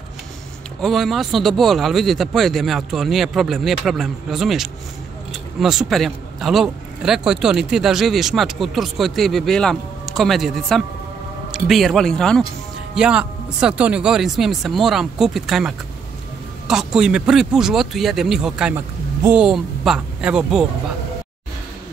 Ovo je masno do bola, ali vidite, pojedem ja to, nije problem, nije problem, razumiješ? Ma super je, ali ovo, rekao je to, ni ti da živiš mačku u Turskoj, ti bi bila komedijedica bi jer volim hranu. Ja sad to ne govorim, smijem se, moram kupiti kajmak. Kako im je prvi put u životu jedem njihov kajmak. Bomba, evo bomba.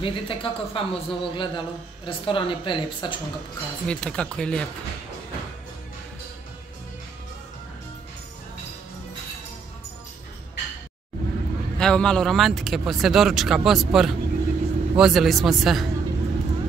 Vidite kako je famozno ovo gledalo. Restoran je prelijep, sad ću vam ga pokazati. Vidite kako je lijep. Evo malo romantike, poslije doručka Bospor. Vozili smo se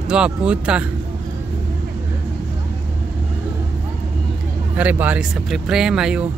dva puta. Ribari se pripremaju.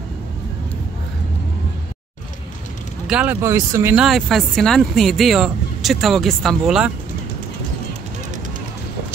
Galebovi su mi najfascinantniji dio čitavog Istambula.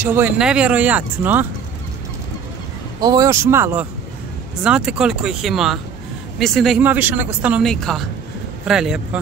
Znači ovo je nevjerojatno. Ovo još malo. Znate koliko ih ima? Mislim da ih ima više nego stanovnika. Prelijepo.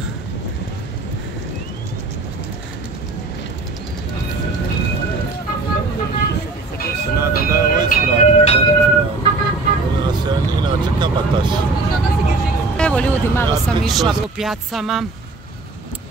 Evo ljudi, malo sam išla po pjacama.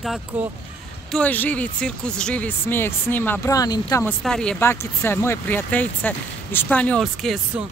Tako, to je živi cirkus, živi smijeh s njima. Branim tamo starije bakice, moje prijateljice i španjolske su.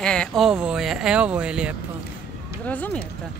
E, ovo je, e, ovo je lijepo. Razumijete?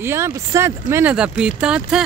Ja bi sad, mene da pitate,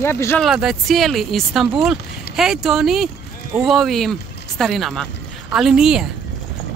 ja bi željela da je cijeli Istanbul, hej Toni, u ovim starinama. Ali nije.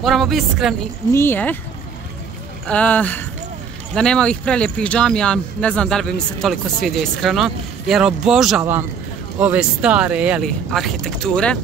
Moramo biti iskreni, nije. Eh, da nema ovih prelijepih džamija, ne znam da li bi mi se toliko svidio iskreno, jer obožavam ove stare jeli, arhitekture.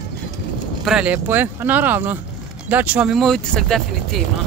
Prelijepo je, a naravno, ću vam i moj utisak definitivno.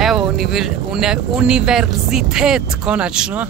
Evo, univerzitet konačno.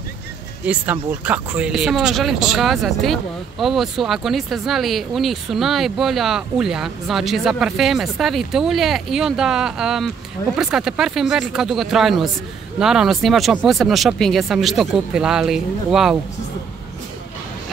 Istanbul, kako je lijep. Samo vam želim pokazati, ovo su, ako niste znali, u njih su najbolja ulja, znači za parfeme. Stavite ulje i onda um, poprskate parfem velika dugotrajnost. Naravno, snimat ću vam posebno shopping, jer sam ništo kupila, ali wow.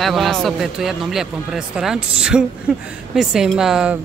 Evo nas opet u jednom lijepom restorančiću. Mislim, uh,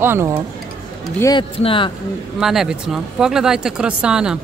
ono, vjetna, ma nebitno. Pogledajte krosana.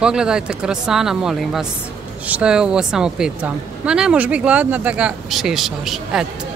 Pogledajte krosana, molim vas. Što je ovo, samo pitam. Ma ne možeš biti gladna da ga šišaš. Eto.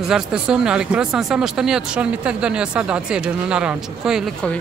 Zar ste ali krosan samo što nije otišao, on mi tek donio sada cijeđenu naranču. Koji likovi?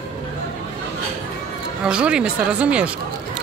A žuri mi se, razumiješ?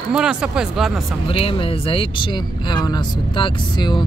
Moram sad pojest, gladna sam. Vrijeme je za ići. Evo nas u taksiju.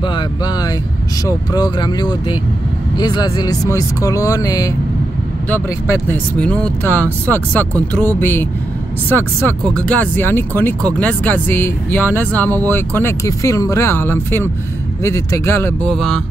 Bye bye. Show program ljudi. Izlazili smo iz kolone dobrih 15 minuta, svak svakom trubi, svak svakog gazi, a niko nikog ne zgazi. Ja ne znam, ovo je ko neki film, realan film, vidite Galebova,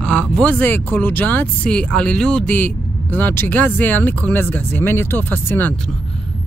a voze koluđaci, ali ljudi, znači gaze, ali nikog ne zgazi. Meni je to fascinantno.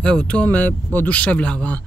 Evo, to me oduševljava.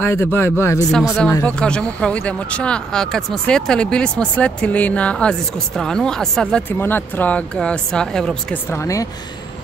Ajde, bye, bye, vidimo Samo da vam pokažem, upravo idemo ča. Kad smo sletali, bili smo sletili na azijsku stranu, a sad letimo natrag sa evropske strane.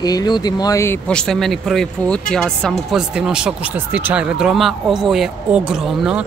I ljudi moji, pošto je meni prvi put, ja sam u pozitivnom šoku što se tiče aerodroma, ovo je ogromno,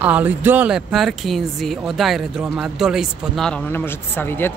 ali dole parkinzi od aerodroma, dole ispod naravno, ne možete sad vidjeti,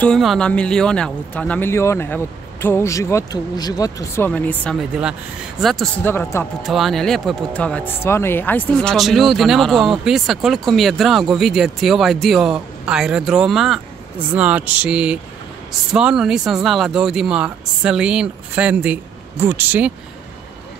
tu ima na milijone auta, na milijone, evo to u životu, u životu svome nisam vidjela. Zato su dobra ta putovanja, lijepo je putovati, stvarno je. Aj snimit znači, ljudi, ne mogu vam opisati koliko mi je drago vidjeti ovaj dio aerodroma, znači stvarno nisam znala da ovdje ima Celine, Fendi, Gucci,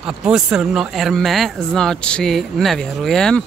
a posebno Herme, znači ne vjerujem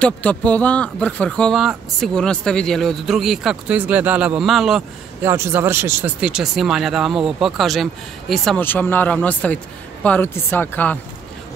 top topova, vrh vrhova, sigurno ste vidjeli od drugih kako to izgleda, ali evo malo, ja ću završiti što se tiče snimanja da vam ovo pokažem i samo ću vam naravno ostaviti par utisaka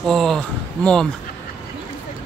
o mom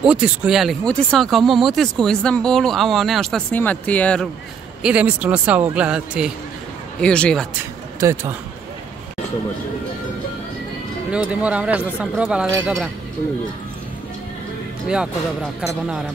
utisku, jeli, utisaka o mom utisku u Istanbulu, a ovo nemam šta snimati jer idem iskreno sa ovo gledati i uživati. To je to. Ljudi, moram reći da sam probala da je dobra jako dobra karbonara.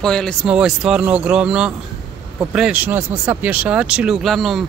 Pojeli smo, ovo je stvarno ogromno. Poprilično smo sad pješačili, uglavnom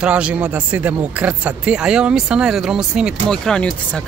tražimo da se idemo ukrcati. A ja vam mislim na aerodromu snimiti moj krajnji utisak.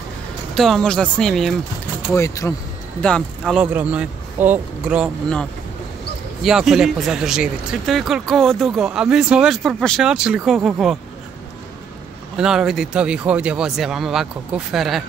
To vam možda snimim ujutru. Da, ali ogromno je. Ogromno. Jako lijepo za doživjeti. I to je koliko ovo dugo, a mi smo već propešačili, ho, ho, ho. Naravno vidite ovih ovdje voze vam ovako kufere,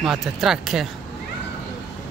imate trake,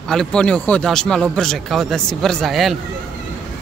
ali ponio hodaš malo brže, kao da si brza, jel?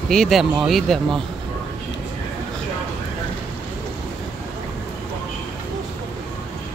Idemo, idemo.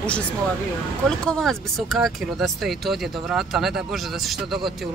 Ušli smo u avion. Koliko vas bi se ukakilo da stojite ovdje do vrata, ne da Bože da se što dogodi u,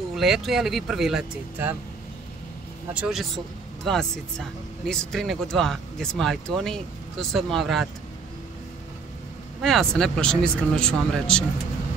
u, letu, jel vi prvi letite? Znači ovdje su dva sica, nisu tri nego dva, gdje smo ajtoni, to su odmah vrata. Ma ja se ne plašim, iskreno ću vam reći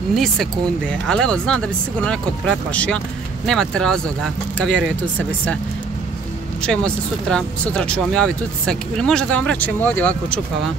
ni sekunde, ali evo znam da bi sigurno neko preplašio, nemate razloga kad vjerujete u sebe se. Čujemo se sutra, sutra ću vam javiti utisak ili možda da vam rećem ovdje ovako čupava.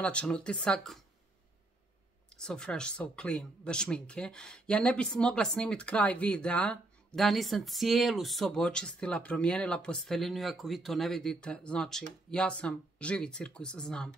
Konačan utisak. So fresh, so clean, bez šminke. Ja ne bi mogla snimiti kraj videa da nisam cijelu sobu očistila, promijenila posteljinu, ako vi to ne vidite, znači ja sam živi cirkus, znam.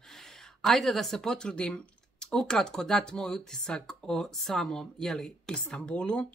Ajde da se potrudim ukratko dati moj utisak o samom jeli, Istanbulu.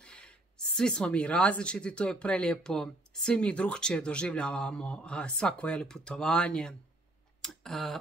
Svi smo mi različiti, to je prelijepo. Svi mi drugčije doživljavamo svako jeli, putovanje.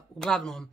uglavnom,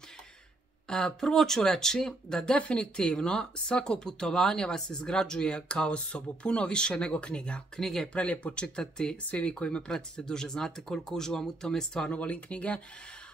Prvo ću reći da definitivno svako putovanje vas izgrađuje kao osobu, puno više nego knjiga. Knjige je prelijepo čitati, svi vi koji me pratite duže znate koliko uživam u tome, stvarno volim knjige,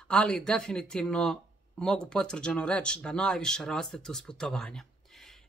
ali definitivno mogu potvrđeno reći da najviše rastete uz putovanja.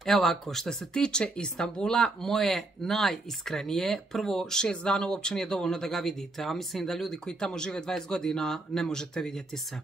Evo ovako, što se tiče Istambula, moje najiskrenije, prvo šest dana uopće nije dovoljno da ga vidite, a mislim da ljudi koji tamo žive 20 godina ne možete vidjeti sve.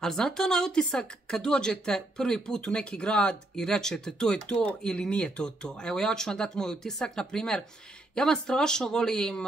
Ali znate onaj utisak kad dođete prvi put u neki grad i rečete to je to ili nije to to. Evo ja ću vam dati moj utisak, na primjer, ja vam strašno volim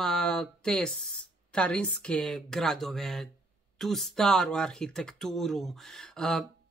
te starinske gradove, tu staru arhitekturu,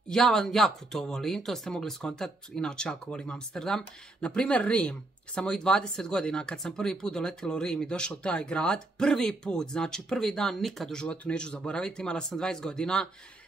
ja vam jako to volim, to ste mogli skontati, inače jako volim Amsterdam. Naprimjer Rim, samo i 20 godina kad sam prvi put doletila u Rim i došla u taj grad, prvi put, znači prvi dan nikad u životu neću zaboraviti, imala sam 20 godina,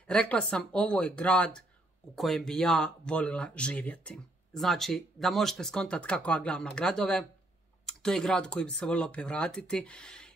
rekla sam ovo je grad u kojem bi ja volila živjeti. Znači da možete skontati kako ja gledam na gradove, to je grad koji bi se volila opet vratiti.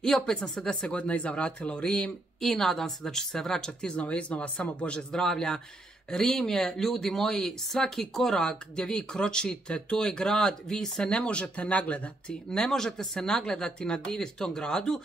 I opet sam se 10 godina iza vratila u Rim i nadam se da ću se vraćati iznova iznova, samo Bože zdravlja. Rim je, ljudi moji, svaki korak gdje vi kročite, to je grad, vi se ne možete nagledati. Ne možete se nagledati na divit tom gradu,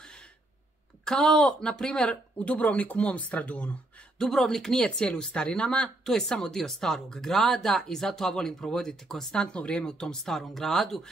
kao, na primjer, u Dubrovniku mom Stradunu. Dubrovnik nije cijeli u starinama, to je samo dio starog grada i zato ja volim provoditi konstantno vrijeme u tom starom gradu.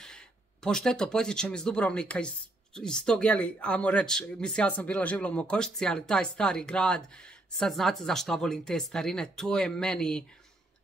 Pošto eto, potječem iz Dubrovnika, iz, iz tog, jeli, amo reći, mislim, ja sam bila živjela u Mokošci, ali taj stari grad, sad znate zašto ja volim te starine, to je meni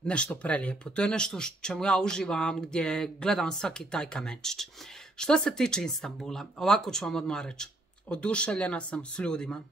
nešto prelijepo. To je nešto čemu ja uživam gdje gledam svaki taj kamenčić. Što se tiče Istanbula, ovako ću vam odmah reći. Oduševljena sam s ljudima.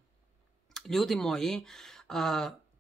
Ljudi moji,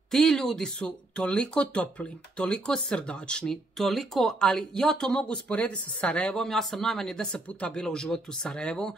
ti ljudi su toliko topli, toliko srdačni, toliko, ali ja to mogu usporediti sa Sarajevom, ja sam najmanje deset puta bila u životu u Sarajevu.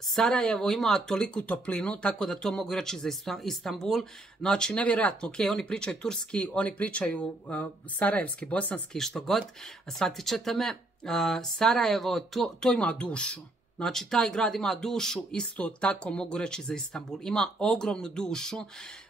Sarajevo ima toliku toplinu, tako da to mogu reći za Istanbul. Znači, nevjerojatno, ok, oni pričaju turski, oni pričaju uh, sarajevski, bosanski, što god, shvatit ćete me. Uh, Sarajevo, to, to ima dušu. Znači, taj grad ima dušu, isto tako mogu reći za Istanbul. Ima ogromnu dušu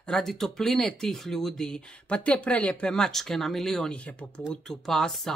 radi topline tih ljudi. Pa te prelijepe mačke na milion ih je po putu, pasa.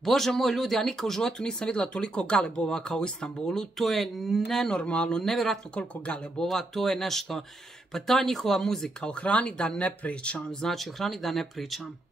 Bože moj ljudi, ja nikad u životu nisam vidjela toliko galebova kao u Istanbulu. To je nenormalno, nevjerojatno koliko galebova. To je nešto, pa ta njihova muzika, o hrani da ne pričam. Znači, o hrani da ne pričam.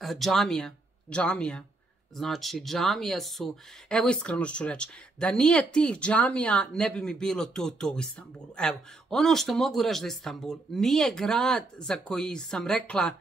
E, džamije, džamije. Znači, džamije su, evo iskreno ću reći, da nije tih džamija ne bi mi bilo to to u Istanbulu. Evo, ono što mogu reći da Istanbul nije grad za koji sam rekla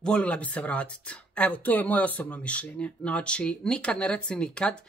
volila bi se vratiti. Evo, to je moje osobno mišljenje. Znači, nikad ne reci nikad,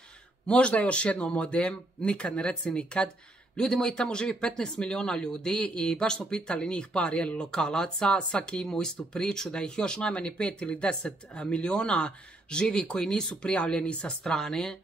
možda još jednom odem, nikad ne reci nikad, Ljudi moji, tamo živi 15 miliona ljudi i baš smo pitali njih par jeli, lokalaca, svaki ima istu priču da ih još najmanje 5 ili 10 e, miliona živi koji nisu prijavljeni sa strane.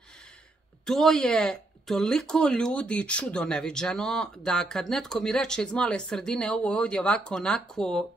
To je toliko ljudi čudo neviđeno da kad netko mi reče iz male sredine ovo ovdje ovako onako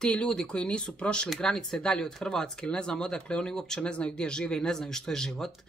ti ljudi koji nisu prošli granice dalje od Hrvatske ili ne znam odakle, oni uopće ne znaju gdje žive i ne znaju što je život. E,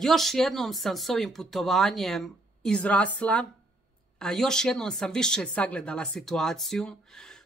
još jednom sam s ovim putovanjem izrasla, još jednom sam više sagledala situaciju,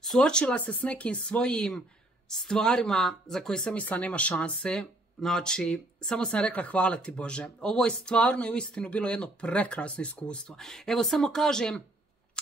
suočila se s nekim svojim stvarima za koje sam mislila nema šanse, Znači, samo sam rekla hvala ti Bože. Ovo je stvarno i uistinu bilo jedno prekrasno iskustvo. Evo, samo kažem,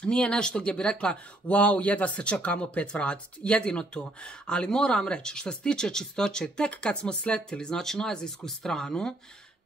nije nešto gdje bi rekla wow, jedva se čekamo opet vratiti. Jedino to. Ali moram reći, što se tiče čistoće, tek kad smo sletili, znači na azijsku stranu,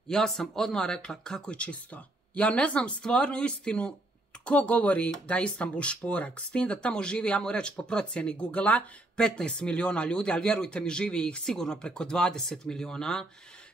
ja sam odmah rekla kako je čisto. Ja ne znam stvarno istinu ko govori da je Istanbul šporak. S tim da tamo živi, ja mu reći po procjeni Google-a, 15 miliona ljudi, ali vjerujte mi živi ih sigurno preko 20 miliona.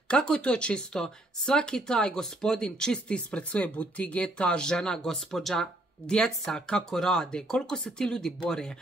Kako je to čisto? Svaki taj gospodin čisti ispred svoje butige, ta žena, gospođa, djeca, kako rade, koliko se ti ljudi bore.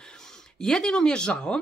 Jedino mi je žao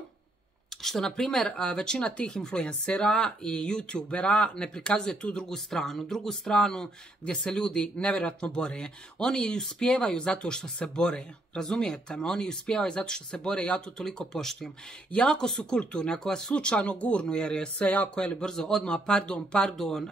što, na primjer, većina tih influencera i youtubera ne prikazuje tu drugu stranu. Drugu stranu gdje se ljudi nevjerojatno bore. Oni uspijevaju zato što se bore. Razumijete me? Oni uspijevaju zato što se bore. Ja to toliko poštujem. Jako su kulturni. Ako vas slučajno gurnu jer je sve jako jeli, brzo. Odmah, pardon, pardon.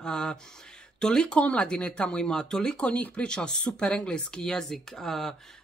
Toliko omladine tamo ima. Toliko njih priča super engleski jezik.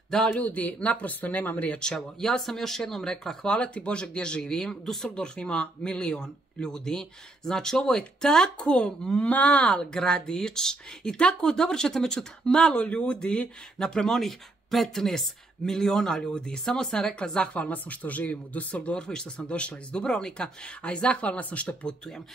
Da, ljudi, naprosto nemam riječ. Evo, ja sam još jednom rekla, hvala ti Bože gdje živim. Dusseldorf ima milion ljudi. Znači, ovo je tako mal gradić i tako, dobro ćete me čuti, malo ljudi naprema onih 15 miliona ljudi. Samo sam rekla zahvalna sam što živim u Dusseldorfu i što sam došla iz Dubrovnika, a i zahvalna sam što putujem.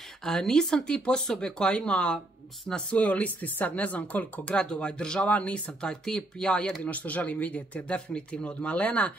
nisam tip osobe koja ima na svojoj listi sad ne znam koliko gradova i država, nisam taj tip. Ja jedino što želim vidjeti je definitivno od malena.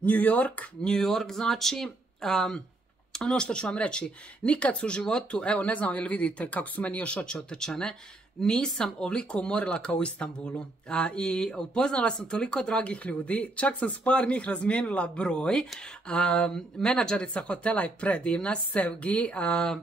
New York, New York znači... ono što ću vam reći, nikad su u životu, evo ne znam li vidite kako su meni još oči otečene, nisam ovoliko umorila kao u Istanbulu. A, I upoznala sam toliko dragih ljudi, čak sam s par njih razmijenila broj. A, menadžerica hotela je predivna, Sevgi, a,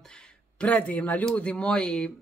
predivna, ljudi moji,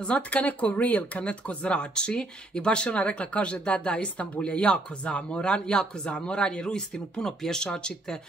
znate kad neko real, kad netko zrači i baš ona rekla, kaže da, da, Istanbul je jako zamoran, jako zamoran jer uistinu puno pješačite,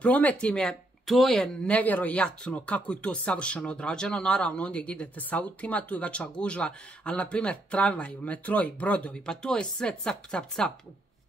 promet im je to je nevjerojatno kako je to savršeno odrađeno. Naravno, ondje gdje idete s autima, tu je veća gužva, ali na primjer tramvaju, metroji, brodovi, pa to je sve cap, cap, cap.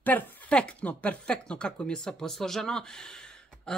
Perfektno, perfektno kako im je sve posloženo. Uh,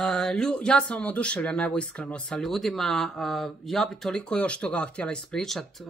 ja sam vam oduševljena, evo iskreno, sa ljudima. Uh, ja bi toliko još toga htjela ispričat. Uh,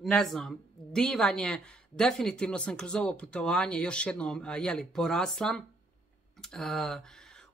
ne znam, divanje. Definitivno sam kroz ovo putovanje još jednom jeli porasla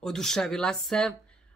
oduševila se,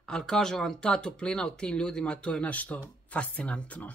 ali kažem vam, ta toplina u tim ljudima, to je nešto fascinantno.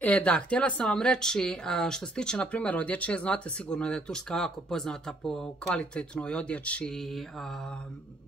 E da, htjela sam vam reći, što se tiče, na primjer, odjeće, znate sigurno da je Turska jako poznata po kvalitetnoj odjeći,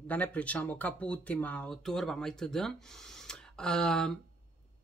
da ne pričamo o kaputima, o torbama itd.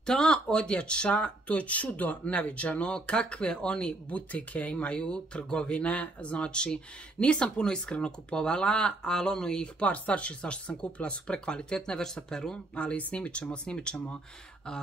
ta odjeća, to je čudo neviđeno, kakve oni butike imaju, trgovine, znači nisam puno iskreno kupovala, ali ono ih par stvarčica što sam kupila su prekvalitetne, već sa peru, ali snimit ćemo, snimit ćemo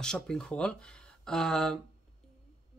shopping haul.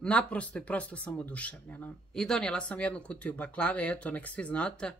naprosto i prosto sam oduševljena. I donijela sam jednu kutiju baklave, eto, nek svi znate.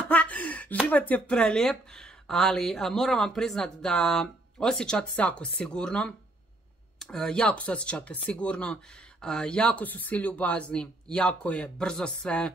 Život je prelijep, ali moram vam priznat da osjećate se jako sigurno, jako se osjećate sigurno, e, jako su svi ljubazni, jako je brzo sve, e,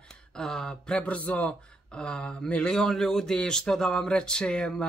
prebrzo, milion ljudi, što da vam rečem,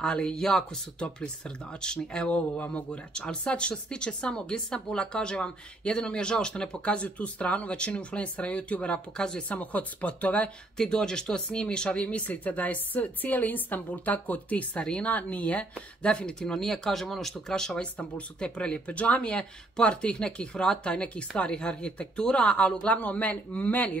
ali jako su topli srdačni. Evo ovo vam mogu reći. Ali sad što se tiče samog Istanbula, kažem vam, jedino mi je žao što ne pokazuju tu stranu, većinu influencera i youtubera pokazuje samo hotspotove, ti dođeš to snimiš, a vi mislite da je cijeli Istanbul tako od tih starina, nije, definitivno nije, kažem ono što ukrašava Istanbul su te prelijepe džamije, par tih nekih vrata i nekih starih arhitektura, ali uglavnom meni,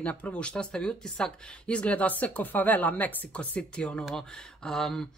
na prvu što ostavi utisak izgleda sve ko favela Mexico City, ono, um,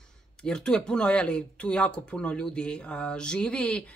jer tu je puno, jeli, tu jako puno ljudi živi,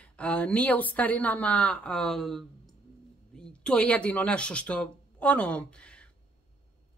nije u starinama, to je jedino nešto što, ono,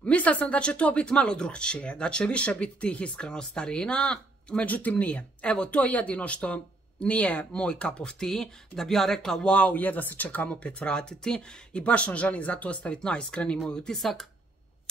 mislila sam da će to biti malo drugčije, da će više biti tih iskreno starina, međutim nije. Evo, to je jedino što nije moj cup of tea, da bi ja rekla wow, jedva se čekam opet vratiti i baš vam želim zato ostaviti najiskreniji moj utisak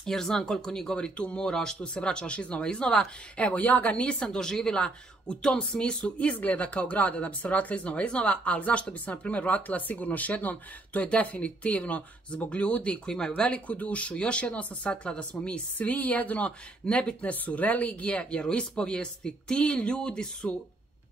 jer znam koliko njih govori tu moraš, tu se vraćaš iznova iznova. Evo, ja ga nisam doživjela u tom smislu izgleda kao grada da bi se vratila iznova iznova, ali zašto bi se, na primjer, vratila sigurno još jednom, to je definitivno zbog ljudi koji imaju veliku dušu. Još jednom sam shvatila da smo mi svi jedno, nebitne su religije, vjeroispovijesti, ti ljudi su,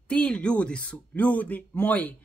ti ljudi su, ljudi moji,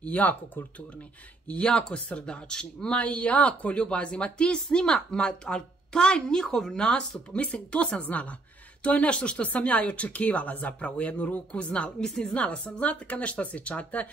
jako kulturni, jako srdačni, ma jako ljubazni, ma ti s njima, ma, ali taj njihov nastup, mislim, to sam znala. To je nešto što sam ja i očekivala zapravo u jednu ruku, znala, mislim, znala sam, znate kad nešto osjećate,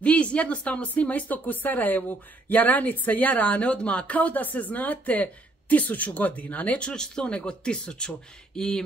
vi jednostavno s njima isto u Sarajevu, jaranice, jarane odmah, kao da se znate tisuću godina, neću reći to, nego tisuću. I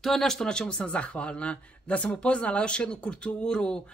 to je nešto na čemu sam zahvalna, da sam upoznala još jednu kulturu,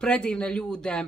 predivne ljude,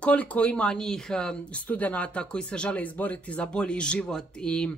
koliko ima njih studenata koji se žele izboriti za bolji život i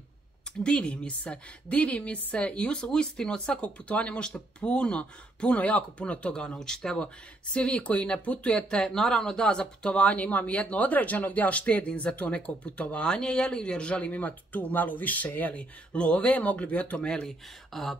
Divi mi se, divi mi se i uistinu od svakog putovanja možete puno, puno, jako puno toga naučiti. Evo, svi vi koji ne putujete, naravno da, za putovanje imam jedno određeno gdje ja štedim za to neko putovanje, jeli, jer želim imati tu malo više, jeli, love, mogli bi o tome, jeli,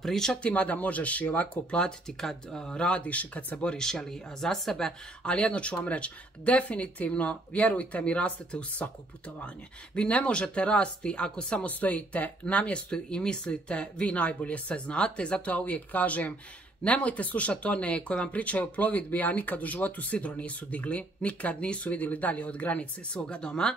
pričati, mada možeš i ovako platiti kad radiš i kad se boriš, jeli, za sebe, ali jedno ću vam reći, definitivno, vjerujte mi, rastete u svako putovanje. Vi ne možete rasti ako samo stojite na mjestu i mislite vi najbolje sve znate, zato ja uvijek kažem Nemojte slušati one koje vam pričaju o plovidbi, a nikad u životu sidro nisu digli, nikad nisu vidjeli dalje od granice svoga doma.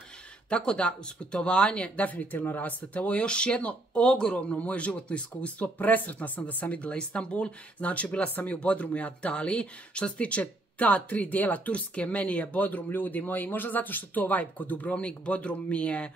Tako da uz putovanje definitivno rastete. Ovo je još jedno ogromno moje životno iskustvo. Presretna sam da sam vidjela Istanbul, znači bila sam i u Bodrumu i Antaliji. Što se tiče ta tri dijela Turske, meni je Bodrum ljudi moji, možda zato što to vibe kod Dubrovnik, Bodrum mi je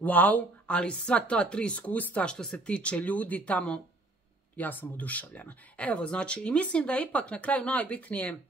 wow, ali sva ta tri iskustva što se tiče ljudi tamo, ja sam oduševljena. Evo, znači, i mislim da je ipak na kraju najbitnije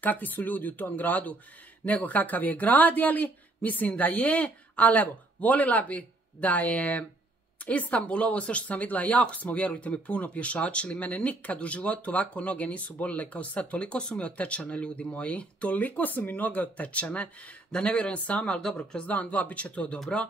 kakvi su ljudi u tom gradu, nego kakav je grad, jeli? Mislim da je, ali evo, volila bi da je Istanbul, ovo sve što sam vidjela, jako smo, vjerujte mi, puno pješačili. Mene nikad u životu ovako noge nisu bolile kao sad. Toliko su mi otečene, ljudi moji. Toliko su mi noge otečene da ne vjerujem sama, ali dobro, kroz dan, dva, bit će to dobro.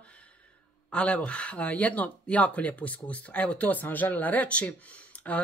Ali evo, jedno jako lijepo iskustvo. Evo, to sam željela reći.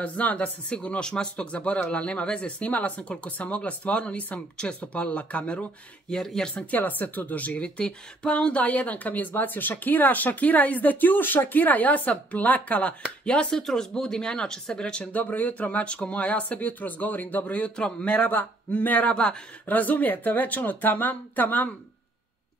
Znam da sam sigurno još masu tog zaboravila, ali nema veze. Snimala sam koliko sam mogla, stvarno nisam često palila kameru, jer, jer sam htjela sve to doživiti. Pa onda jedan kam je izbacio Šakira, Šakira you, Šakira, ja sam plakala. Ja se jutro zbudim, ja inače sebi rečem dobro jutro, mačko moja, ja sebi jutro govorim dobro jutro, meraba, meraba, razumijete, već ono tamam, tamam,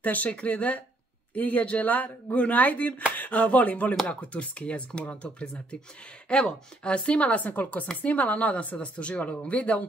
tešekride, İyi geceler, günaydın. volim, volim jako turski jezik, moram to priznati. Evo, snimala sam koliko sam snimala, nadam se da ste uživali u ovom videu.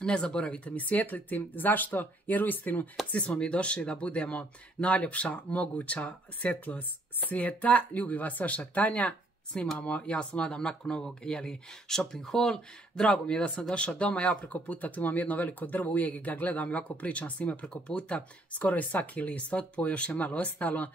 Ne zaboravite mi svjetliti. Zašto? Jer u istinu svi smo mi došli da budemo najljepša moguća svjetlost svijeta. Ljubi vas vaša Tanja. Snimamo, ja sam nadam nakon ovog jeli, shopping haul. Drago mi je da sam došla doma, ja preko puta tu imam jedno veliko drvo, uvijek ga gledam i ovako pričam s njima preko puta. Skoro je svaki list otpo, još je malo ostalo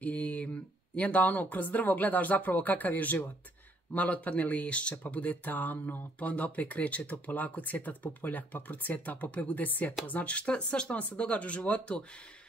i i onda ono, kroz drvo gledaš zapravo kakav je život. Malo otpadne lišće, pa bude tamno, pa onda opet kreće to polako cvjetat po poljak, pa procvjeta, pa opet bude svjetlo. Znači, šta, sve što vam se događa u životu,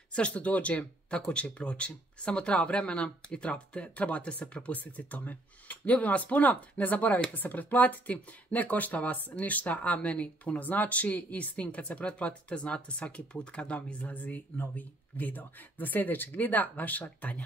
sve što dođe, tako će i proći. Samo treba vremena i trebate, trebate se prepustiti tome. Ljubim vas puno, ne zaboravite se pretplatiti, ne košta vas ništa, a meni puno znači i s tim kad se pretplatite znate svaki put kad vam izlazi novi video. Do sljedećeg videa, vaša Tanja.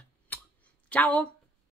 Ciao